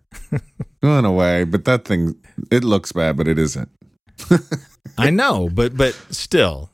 In a way, but that thing it looks bad, but it isn't. I know, but but still,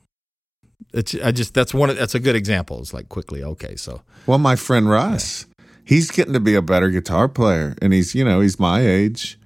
it's I just that's one of, that's a good example. It's like quickly okay, so well, my friend Russ, yeah. he's getting to be a better guitar player, and he's you know he's my age,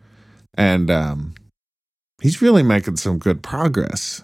and um, he's really making some good progress.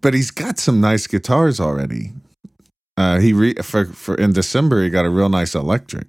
But he's got some nice guitars already. Uh, he re- for for in December he got a real nice electric.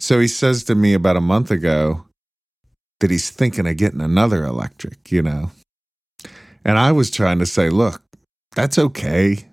So he says to me about a month ago that he's thinking of getting another electric, you know. And I was trying to say, look, that's okay.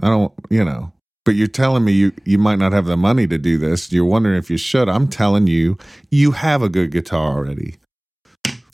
I don't, you know, but you're telling me you you might not have the money to do this. You're wondering if you should. I'm telling you, you have a good guitar already.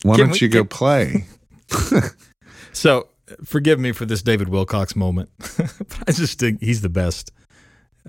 Why don't you go play? so forgive me for this David Wilcox moment, I just think he's the best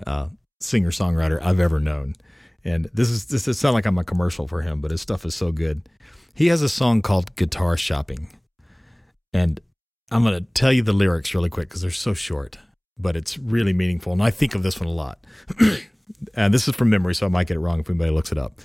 uh, singer songwriter I've ever known. And this is this is sound like I'm a commercial for him, but his stuff is so good. He has a song called Guitar Shopping, and I'm going to tell you the lyrics really quick because they're so short, but it's really meaningful. And I think of this one a lot. and this is from memory, so I might get it wrong if anybody looks it up.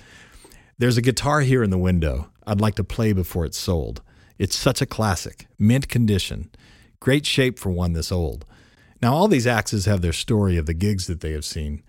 There's a guitar here in the window. I'd like to play before it's sold. It's such a classic, mint condition, great shape for one this old. Now, all these axes have their story of the gigs that they have seen,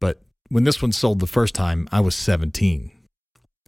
but when this one sold the first time, I was 17.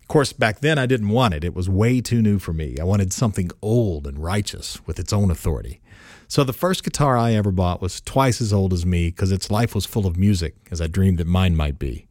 Of course, back then I didn't want it. It was way too new for me. I wanted something old and righteous with its own authority. So the first guitar I ever bought was twice as old as me because its life was full of music as I dreamed that mine might be.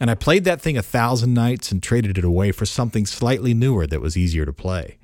And I played that thing a thousand nights and traded it away for something slightly newer that was easier to play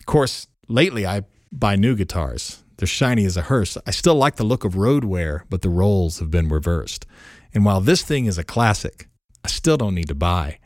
Of course, lately I buy new guitars. They're shiny as a hearse. I still like the look of road wear, but the roles have been reversed. And while this thing is a classic, I still don't need to buy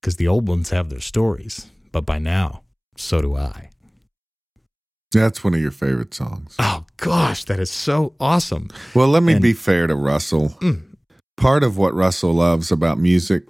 because the old ones have their stories. But by now, so do I. That's one of your favorite songs. Oh, gosh, that is so awesome. Well, let me and, be fair to Russell. Mm. Part of what Russell loves about music,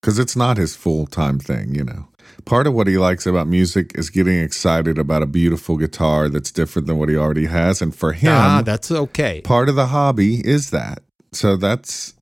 because it's not his full time thing, you know, part of what he likes about music is getting excited about a beautiful guitar that's different than what he already has. And for him, ah, that's okay. Part of the hobby is that. So that's,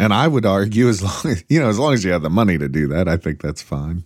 and I would argue as long as, you know, as long as you have the money to do that, I think that's fine.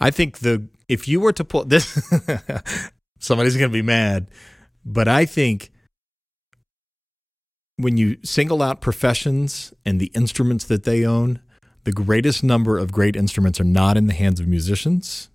I think the, if you were to pull this, somebody's going to be mad, but I think when you single out professions and the instruments that they own, the greatest number of great instruments are not in the hands of musicians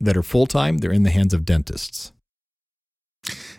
that are full time, they're in the hands of dentists.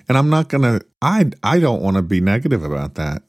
And I'm not going to, I, I don't want to be negative about that.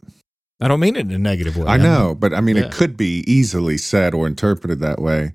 I don't mean it in a negative way. I know, but I mean, yeah. it could be easily said or interpreted that way.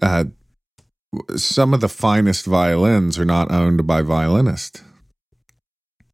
Uh, some of the finest violins are not owned by violinists,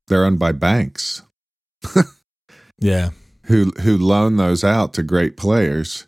they're owned by banks. yeah. Who, who loan those out to great players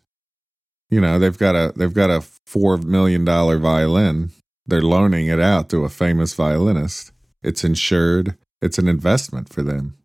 you know they've got a they've got a four million dollar violin they're loaning it out to a famous violinist it's insured it's an investment for them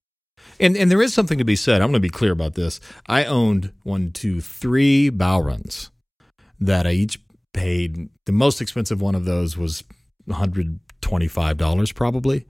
and and there is something to be said i'm going to be clear about this i owned one two three bodhráns that i each paid the most expensive one of those was $125 probably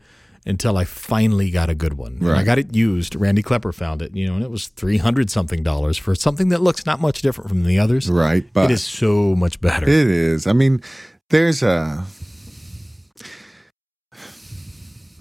until I finally got a good one. And I got it used. Randy Klepper found it, you know, and it was 300 something dollars for something that looks not much different from the others. Right. But it is so much better. It is. I mean, there's a.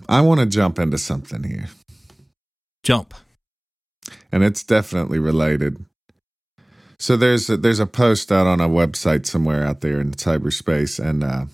I want to jump into something here, Jump. and it's definitely related. So there's a, there's a post out on a website somewhere out there in cyberspace, and uh,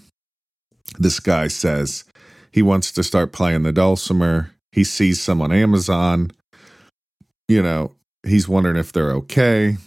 this guy says he wants to start playing the dulcimer. He sees some on Amazon. You know, he's wondering if they're okay.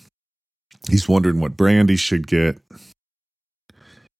He's wondering what brand he should get.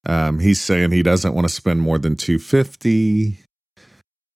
Um, he's saying he doesn't want to spend more than two fifty,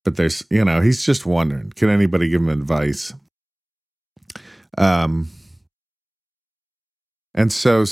but there's you know he's just wondering. Can anybody give him advice? Um, and so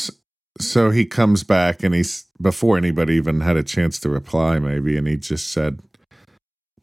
so he comes back and he's before anybody even had a chance to reply maybe, and he just said,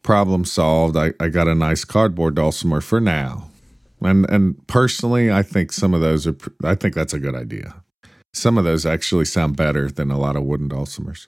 "Problem solved. I I got a nice cardboard dulcimer for now." And and personally, I think some of those are. I think that's a good idea. Some of those actually sound better than a lot of wooden dulcimers.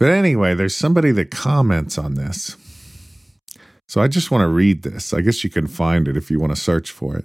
But anyway, there's somebody that comments on this. So I just want to read this. I guess you can find it if you want to search for it.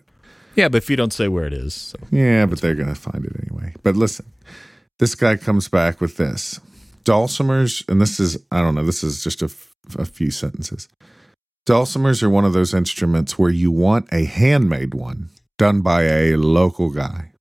Yeah, but if you don't say where it is, so. Yeah, but they're going to find it anyway. But listen, this guy comes back with this dulcimers, and this is, I don't know, this is just a, f- a few sentences. Dulcimers are one of those instruments where you want a handmade one done by a local guy.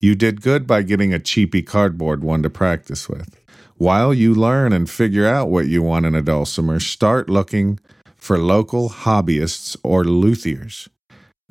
You did good by getting a cheapy cardboard one to practice with. While you learn and figure out what you want in a dulcimer, start looking for local hobbyists or luthiers.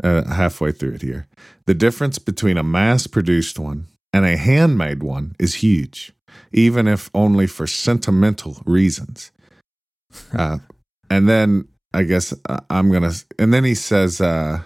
Uh, halfway through it here. The difference between a mass produced one and a handmade one is huge, even if only for sentimental reasons. Uh, and then I guess uh, I'm going to, and then he says, uh,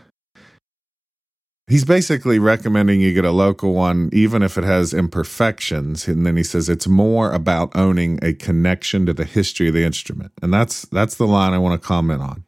he's basically recommending you get a local one, even if it has imperfections. And then he says it's more about owning a connection to the history of the instrument. And that's, that's the line I want to comment on.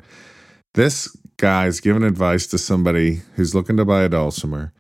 This guy's giving advice to somebody who's looking to buy a dulcimer.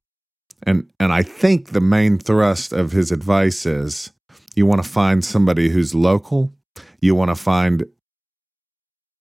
And and I think the main thrust of his advice is you want to find somebody who's local. You want to find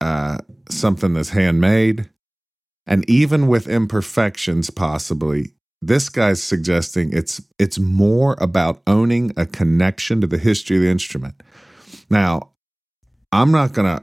uh, something that's handmade. And even with imperfections, possibly, this guy's suggesting it's it's more about owning a connection to the history of the instrument. Now, I'm not gonna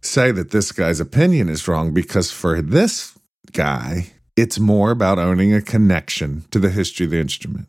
say that this guy's opinion is wrong because for this guy, it's more about owning a connection to the history of the instrument.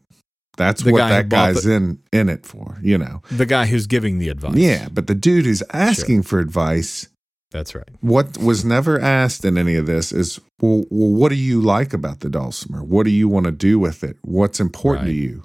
That's The what guy that guy's the- in in it for, you know. The guy who's giving the advice. Yeah, but the dude who's asking for advice, That's right. what was never asked in any of this is, well, well, what do you like about the dulcimer? What do you want to do with it? What's important to you?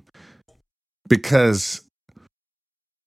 Because,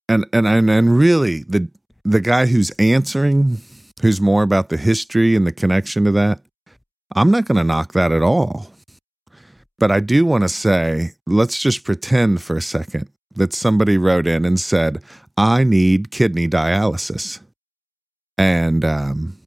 and and and and really, the the guy who's answering, who's more about the history and the connection to that, I'm not going to knock that at all. But I do want to say, let's just pretend for a second that somebody wrote in and said, I need kidney dialysis. And um,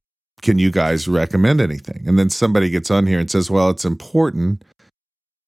can you guys recommend anything? And then somebody gets on here and says, well, it's important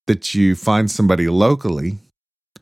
that you find somebody locally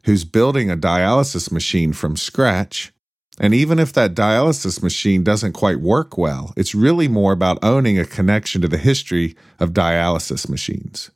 who's building a dialysis machine from scratch. And even if that dialysis machine doesn't quite work well, it's really more about owning a connection to the history of dialysis machines.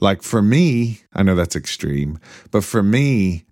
Like for me, I know that's extreme, but for me,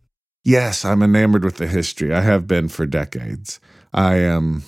yes, I'm enamored with the history. I have been for decades. I am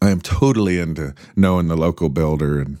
I am totally into knowing the local builder and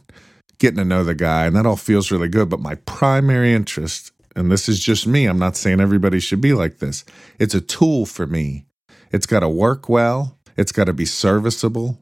getting to know the guy, and that all feels really good. But my primary interest, and this is just me, I'm not saying everybody should be like this, it's a tool for me. It's got to work well, it's got to be serviceable,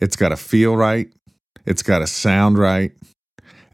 it's got to feel right, it's got to sound right.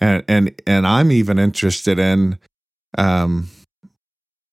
And and and I'm even interested in um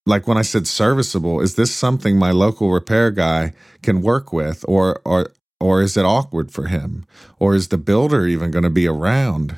like when I said serviceable, is this something my local repair guy can work with or or or is it awkward for him? Or is the builder even going to be around?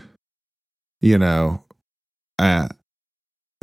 You know, uh,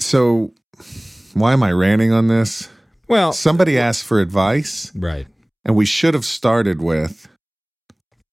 so why am I ranting on this? Well, Somebody asked for advice, right. and we should have started with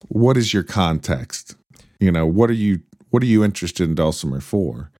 what is your context? You know, what are you what are you interested in dulcimer for?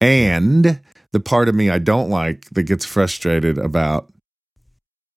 And the part of me I don't like that gets frustrated about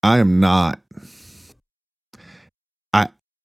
I am not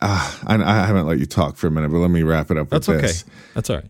uh, I, I haven't let you talk for a minute, but let me wrap it up with this. That's okay. this. That's all right.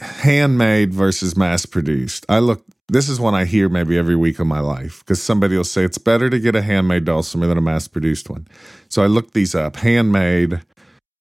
handmade versus mass produced. I look, this is one I hear maybe every week of my life because somebody will say it's better to get a handmade dulcimer than a mass produced one. So I looked these up handmade,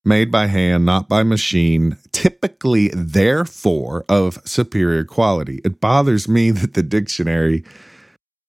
made by hand, not by machine, typically, therefore, of superior quality. It bothers me that the dictionary,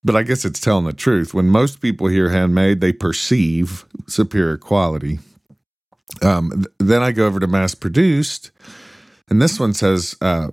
but I guess it's telling the truth. When most people hear handmade, they perceive superior quality. Um, th- then I go over to mass produced. And this one says uh,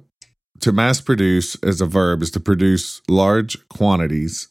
to mass produce as a verb is to produce large quantities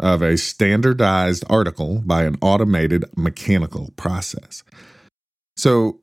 of a standardized article by an automated mechanical process. So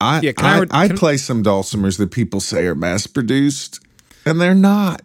I Yeah, I I, I play some dulcimers that people say are mass produced, and they're not.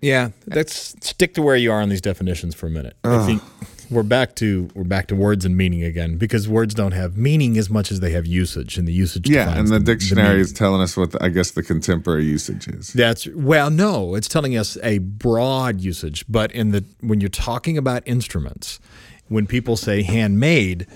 Yeah, let's stick to where you are on these definitions for a minute. I think we're back to we're back to words and meaning again because words don't have meaning as much as they have usage, and the usage. Yeah, and the dictionary meaning. is telling us what the, I guess the contemporary usage is. That's well, no, it's telling us a broad usage, but in the when you're talking about instruments, when people say handmade,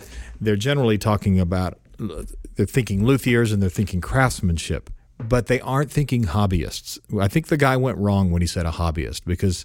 they're generally talking about they're thinking luthiers and they're thinking craftsmanship, but they aren't thinking hobbyists. I think the guy went wrong when he said a hobbyist because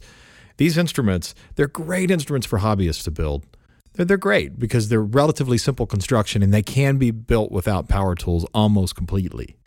these instruments, they're great instruments for hobbyists to build. They're, they're great because they're relatively simple construction and they can be built without power tools almost completely.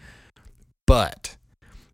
But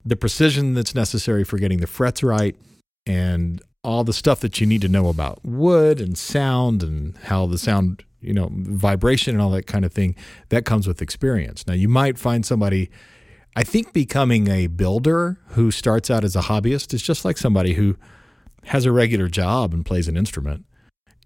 the precision that's necessary for getting the frets right and all the stuff that you need to know about wood and sound and how the sound, you know, vibration and all that kind of thing, that comes with experience. Now, you might find somebody, I think becoming a builder who starts out as a hobbyist is just like somebody who has a regular job and plays an instrument.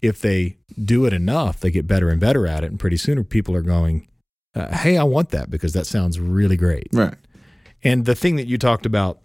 If they do it enough, they get better and better at it. And pretty soon people are going, uh, hey, I want that because that sounds really great. Right. And the thing that you talked about,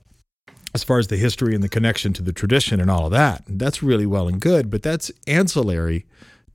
as far as the history and the connection to the tradition and all of that, that's really well and good, but that's ancillary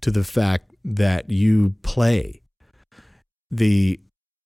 to the fact that you play. The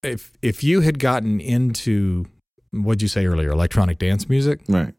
if if you had gotten into what'd you say earlier, electronic dance music? Right.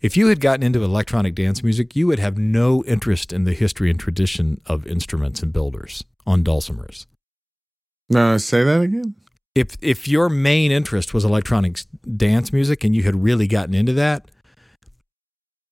If you had gotten into electronic dance music, you would have no interest in the history and tradition of instruments and builders on dulcimers. No, say that again. if if your main interest was electronic dance music and you had really gotten into that,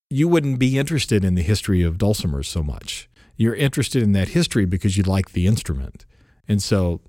you wouldn't be interested in the history of dulcimers so much. You're interested in that history because you like the instrument, and so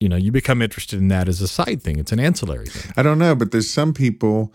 you know you become interested in that as a side thing. It's an ancillary thing. I don't know, but there's some people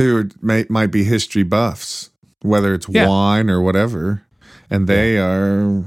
who may, might be history buffs, whether it's Yeah. wine or whatever, and they are.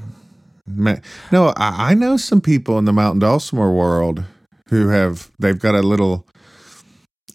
No, I, I know some people in the mountain dulcimer world who have they've got a little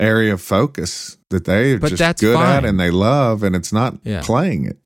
area of focus that they are But just good fine. at and they love, and it's not Yeah. playing it.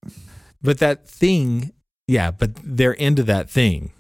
But that thing, yeah, but they're into that thing.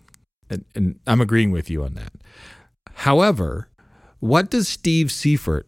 And, and I'm agreeing with you on that. However, what does Steve Seifert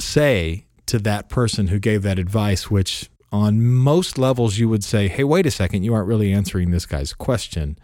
say to that person who gave that advice, which on most levels you would say, hey, wait a second, you aren't really answering this guy's question.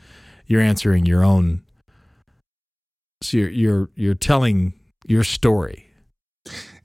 You're answering your own. So you're, you're, you're telling your story.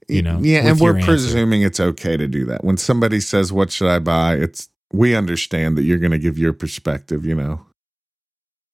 You know, yeah, and we're answer. presuming it's okay to do that. When somebody says, "What should I buy?" It's we understand that you're going to give your perspective, you know.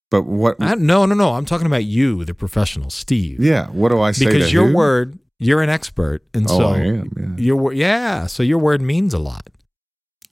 But what? I, no, no, no. I'm talking about you, the professional, Steve. yeah, what do I say? because your who? word you're an expert and Oh, so I am. Yeah. your yeah so your word means a lot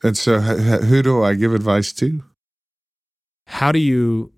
And so, who do I give advice to? how do you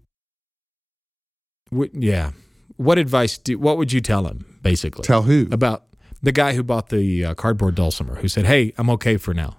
wh- yeah what advice do what would you tell him basically Tell who? about the guy who bought the uh, cardboard dulcimer who said hey i'm okay for now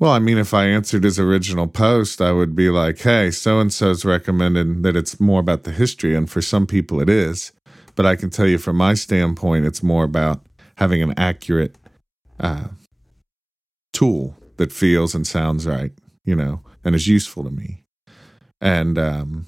Well, I mean, if I answered his original post, I would be like, "Hey, so and so's recommended that it's more about the history, and for some people, it is. But I can tell you, from my standpoint, it's more about having an accurate uh, tool that feels and sounds right, you know, and is useful to me. And um,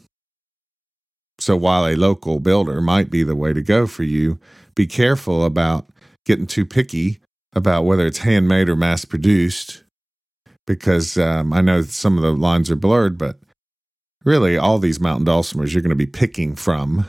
so, while a local builder might be the way to go for you, be careful about getting too picky about whether it's handmade or mass produced because um, I know some of the lines are blurred, but really all these mountain dulcimers you're going to be picking from.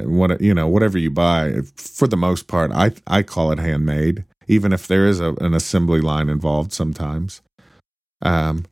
What you know, whatever you buy, for the most part, I I call it handmade, even if there is a, an assembly line involved sometimes. Um,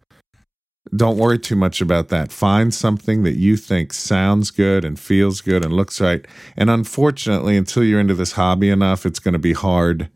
Don't worry too much about that. Find something that you think sounds good and feels good and looks right. And unfortunately, until you're into this hobby enough, it's going to be hard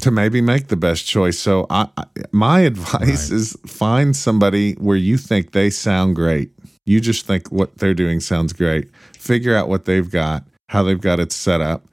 to maybe make the best choice. So, I, I, my advice Right. is find somebody where you think they sound great. You just think what they're doing sounds great. Figure out what they've got, how they've got it set up.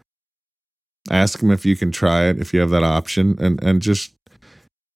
Ask them if you can try it, if you have that option, and and just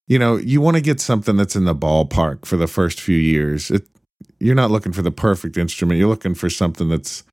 you know, you want to get something that's in the ballpark for the first few years. It, you're not looking for the perfect instrument. You're looking for something that's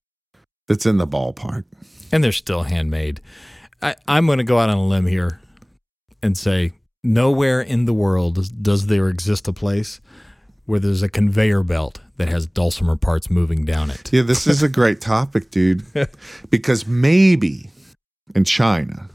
that's in the ballpark. and they're still handmade. I, I'm going to go out on a limb here and say nowhere in the world does there exist a place where there's a conveyor belt that has dulcimer parts moving down it. Yeah, this is a great topic, dude. Because maybe in China,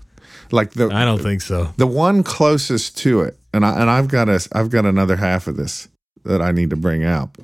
like the I don't think so. the one closest to it, and I and I've got a I've got another half of this that I need to bring out.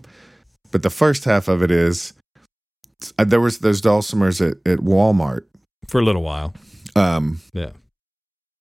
But the first half of it is uh, there was those dulcimers at, at Walmart. For a little while. Um, Yeah.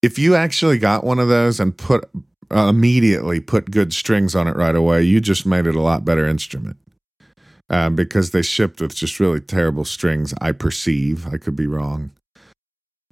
if you actually got one of those and put uh, immediately put good strings on it right away, you just made it a lot better instrument. Um, because they shipped with just really terrible strings. I perceive. I could be wrong,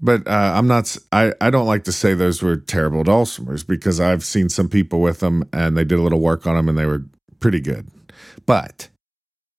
but uh, I'm not. I I don't like to say those were terrible dulcimers because I've seen some people with them and they did a little work on them and they were pretty good. But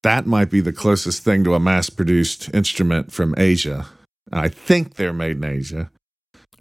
that might be the closest thing to a mass-produced instrument from Asia. I think they're made in Asia.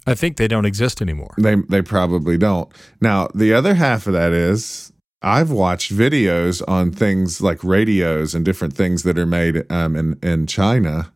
I think they don't exist anymore. They they probably don't. Now, the other half of that is I've watched videos on things like radios and different things that are made um, in in China,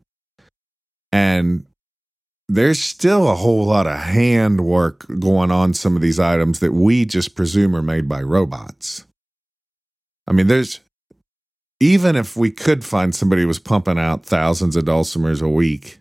and there's still a whole lot of handwork going on some of these items that we just presume are made by robots. I mean, there's even if we could find somebody who was pumping out thousands of dulcimers a week,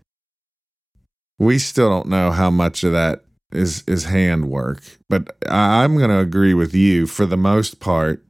we still don't know how much of that is is handwork. But I, I'm going to agree with you for the most part.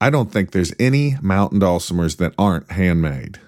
I don't think there's any mountain dulcimers that aren't handmade.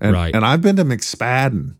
And, Right. and I've been to McSpadden,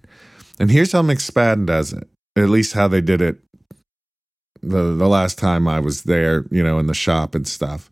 and here's how McSpadden does it. At least how they did it the the last time I was there, you know, in the shop and stuff.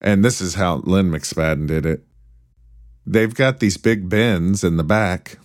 And this is how Lynn McSpadden did it. They've got these big bins in the back,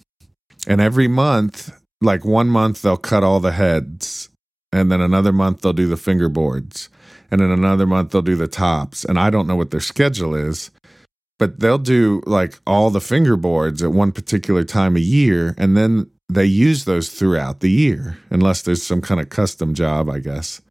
and every month, like one month, they'll cut all the heads, and then another month they'll do the fingerboards, and then another month they'll do the tops. And I don't know what their schedule is, but they'll do like all the fingerboards at one particular time of year, and then they use those throughout the year, unless there's some kind of custom job, I guess.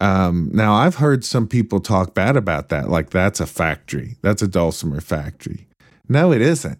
Um, now I've heard some people talk bad about that, like that's a factory, that's a dulcimer factory. No, it isn't.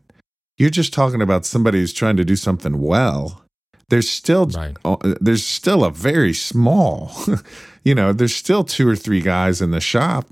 You're just talking about somebody who's trying to do something well. There's still Right. uh, there's still a very small, you know, there's still two or three guys in the shop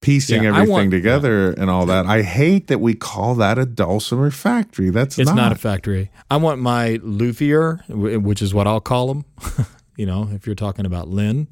piecing Yeah, everything want- together and all that. I hate that we call that a dulcimer factory. That's It's not. not a factory. I want my luthier, which is what I'll call him. you know, if you're talking about Lynn,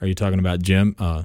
are you talking about Jim? Uh,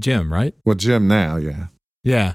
Jim, right? well, Jim now, yeah. Yeah.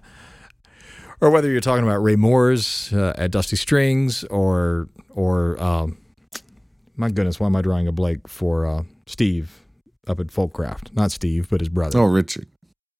Or whether you're talking about Ray Mooers uh, at Dusty Strings, or or um, my goodness, why am I drawing a blank for uh, Steve up at Folkcraft? Not Steve, but his brother. Oh, Richard.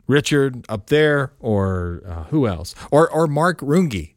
Richard up there, or uh, who else? Or or Mark Runge,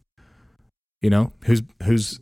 you know, who's who's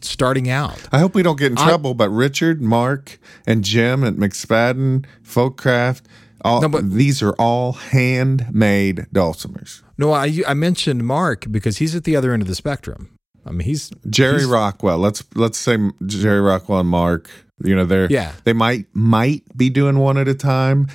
starting out. I hope we don't get in I- trouble, but Richard, Mark, and Jim at McSpadden, Folkcraft, all No, but- these are all handmade dulcimers. No, I I mentioned Mark because he's at the other end of the spectrum. I mean, he's Jerry He's- Rockwell. Let's let's say Jerry Rockwell and Mark. You know, they're yeah, they might might be doing one at a time.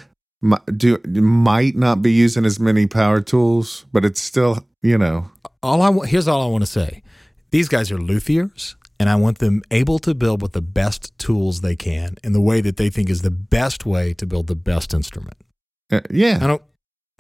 Do might not be using as many power tools, but it's still you know all I here's all I want to say. These guys are luthiers, and I want them able to build with the best tools they can in the way that they think is the best way to build the best instrument. uh, yeah. I don't.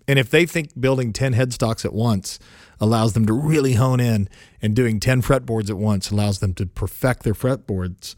And if they think building ten headstocks at once allows them to really hone in, and doing ten fretboards at once allows them to perfect their fretboards,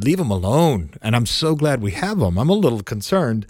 leave them alone. And I'm so glad we have them. I'm a little concerned.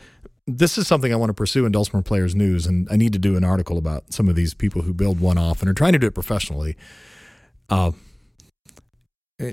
This is something I want to pursue in Dulcimer Players News, and I need to do an article about some of these people who build one off and are trying to do it professionally. Uh,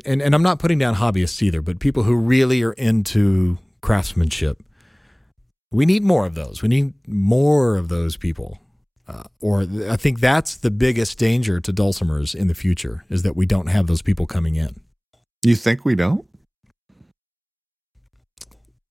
and and I'm not putting down hobbyists either, but people who really are into craftsmanship We need more of those. We need more of those people. Uh, or th- I think that's the biggest danger to dulcimers in the future is that we don't have those people coming in. You think we don't?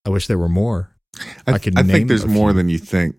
I wish there were more. I, I could I think there's more few. than you think.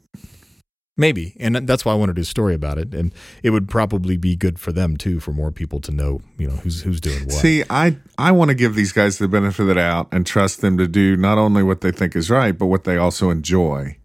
Maybe, and that's why I wanted to do a story about it, and it would probably be good for them too, for more people to know, you know, who's who's doing what. See, I I want to give these guys the benefit of the doubt and trust them to do not only what they think is right, but what they also enjoy.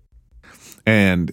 And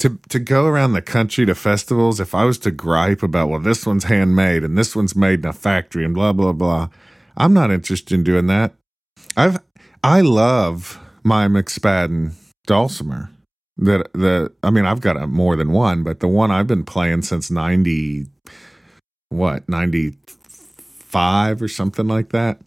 to to go around the country to festivals, if I was to gripe about well, this one's handmade and this one's made in a factory and blah blah blah, I'm not interested in doing that. I've I love my McSpadden dulcimer. That the I mean I've got a, more than one, but the one I've been playing since ninety what ninety five or something like that.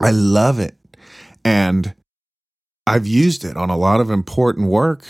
I love it, and I've used it on a lot of important work.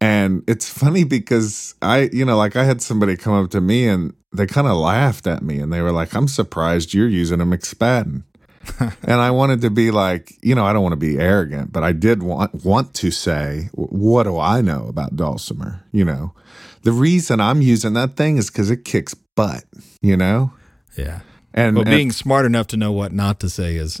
And it's funny because I, you know, like I had somebody come up to me and they kind of laughed at me and they were like, "I'm surprised you're using a McSpadden." and I wanted to be like, you know, I don't want to be arrogant, but I did want want to say, what do I know about dulcimer? You know, the reason I'm using that thing is because it kicks butt. You know, yeah. and, But and- being smart enough to know what not to say is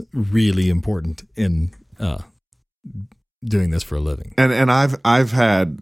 really important in uh, doing this for a living. and and I've I've had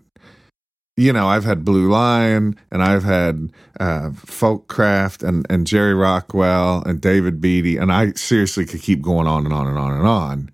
you know I've had Blue Lion and I've had uh, Folkcraft and and Jerry Rockwell and David Beatty and I seriously could keep going on and on and on and on.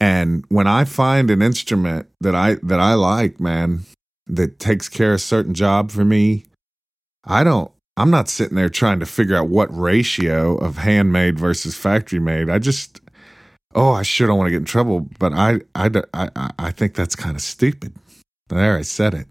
And when I find an instrument that I that I like, man, that takes care of a certain job for me, I don't. I'm not sitting there trying to figure out what ratio of handmade versus factory made. I just, oh, I sure don't want to get in trouble, but I, I, I, I- think that's kind of stupid. There, I said it.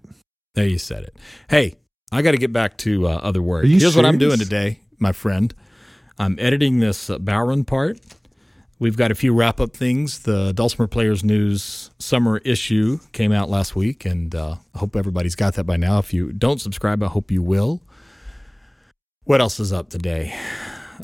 There you said it. Hey, I got to get back to uh, other work. Here's what I'm doing today, my friend. I'm editing this uh, bodhrán part. We've got a few wrap up things. The Dulcimer Players News summer issue came out last week, and uh, I hope everybody's got that by now. If you don't subscribe, I hope you will. What else is up today?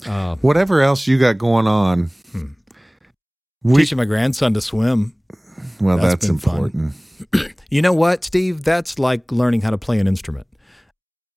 Uh, Whatever else you got going on. We, teaching my grandson to swim. well, that's that's, important. You know what, Steve? That's like learning how to play an instrument.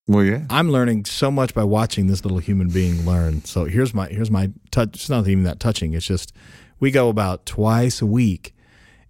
Well, yeah. I'm learning so much by watching this little human being learn. So here's my here's my touch. It's not even that touching. It's just we go about twice a week,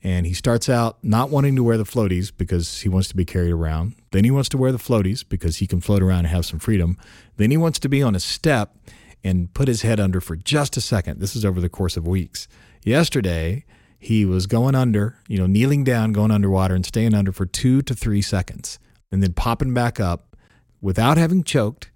and he starts out not wanting to wear the floaties because he wants to be carried around. Then he wants to wear the floaties because he can float around and have some freedom. Then he wants to be on a step and put his head under for just a second. This is over the course of weeks. Yesterday, he was going under, you know, kneeling down, going underwater, and staying under for two to three seconds, and then popping back up without having choked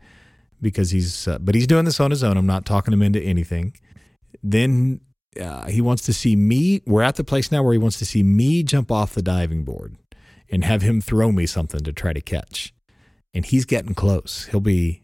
because he's uh, but he's doing this on his own. I'm not talking him into anything. Then uh, he wants to see me. We're at the place now where he wants to see me jump off the diving board and have him throw me something to try to catch. And he's getting close. He'll be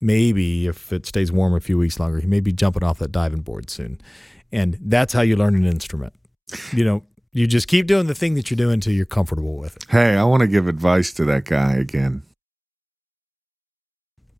maybe if it stays warm a few weeks longer he may be jumping off that diving board soon and that's how you learn an instrument you know you just keep doing the thing that you're doing until you're comfortable with it Hey, I want to give advice to that guy again.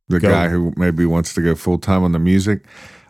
The Go. guy who maybe wants to go full time on the music.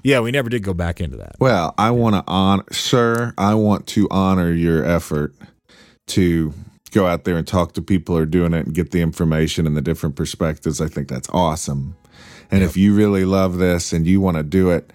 yeah we never did go back into that Well, I want to honor, sir, I want to honor your effort to go out there and talk to people who are doing it and get the information and the different perspectives. I think that's awesome. And Yep. if you really love this and you want to do it,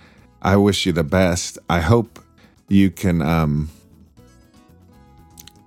I wish you the best. I hope you can um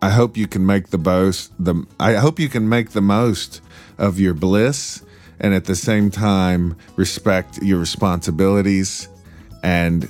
I hope you can make the most the I hope you can make the most of your bliss and at the same time respect your responsibilities. And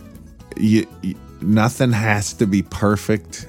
you, you nothing has to be perfect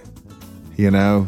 you know?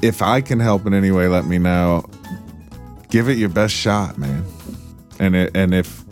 If i can help in any way let me know. Give it your best shot man. And it, and if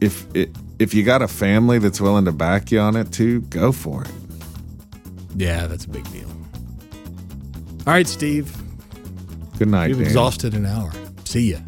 if it, if you got a family that's willing to back you on it too go for it Yeah, that's a big deal. All right, Steve. good night You've Dan. exhausted an hour. See ya.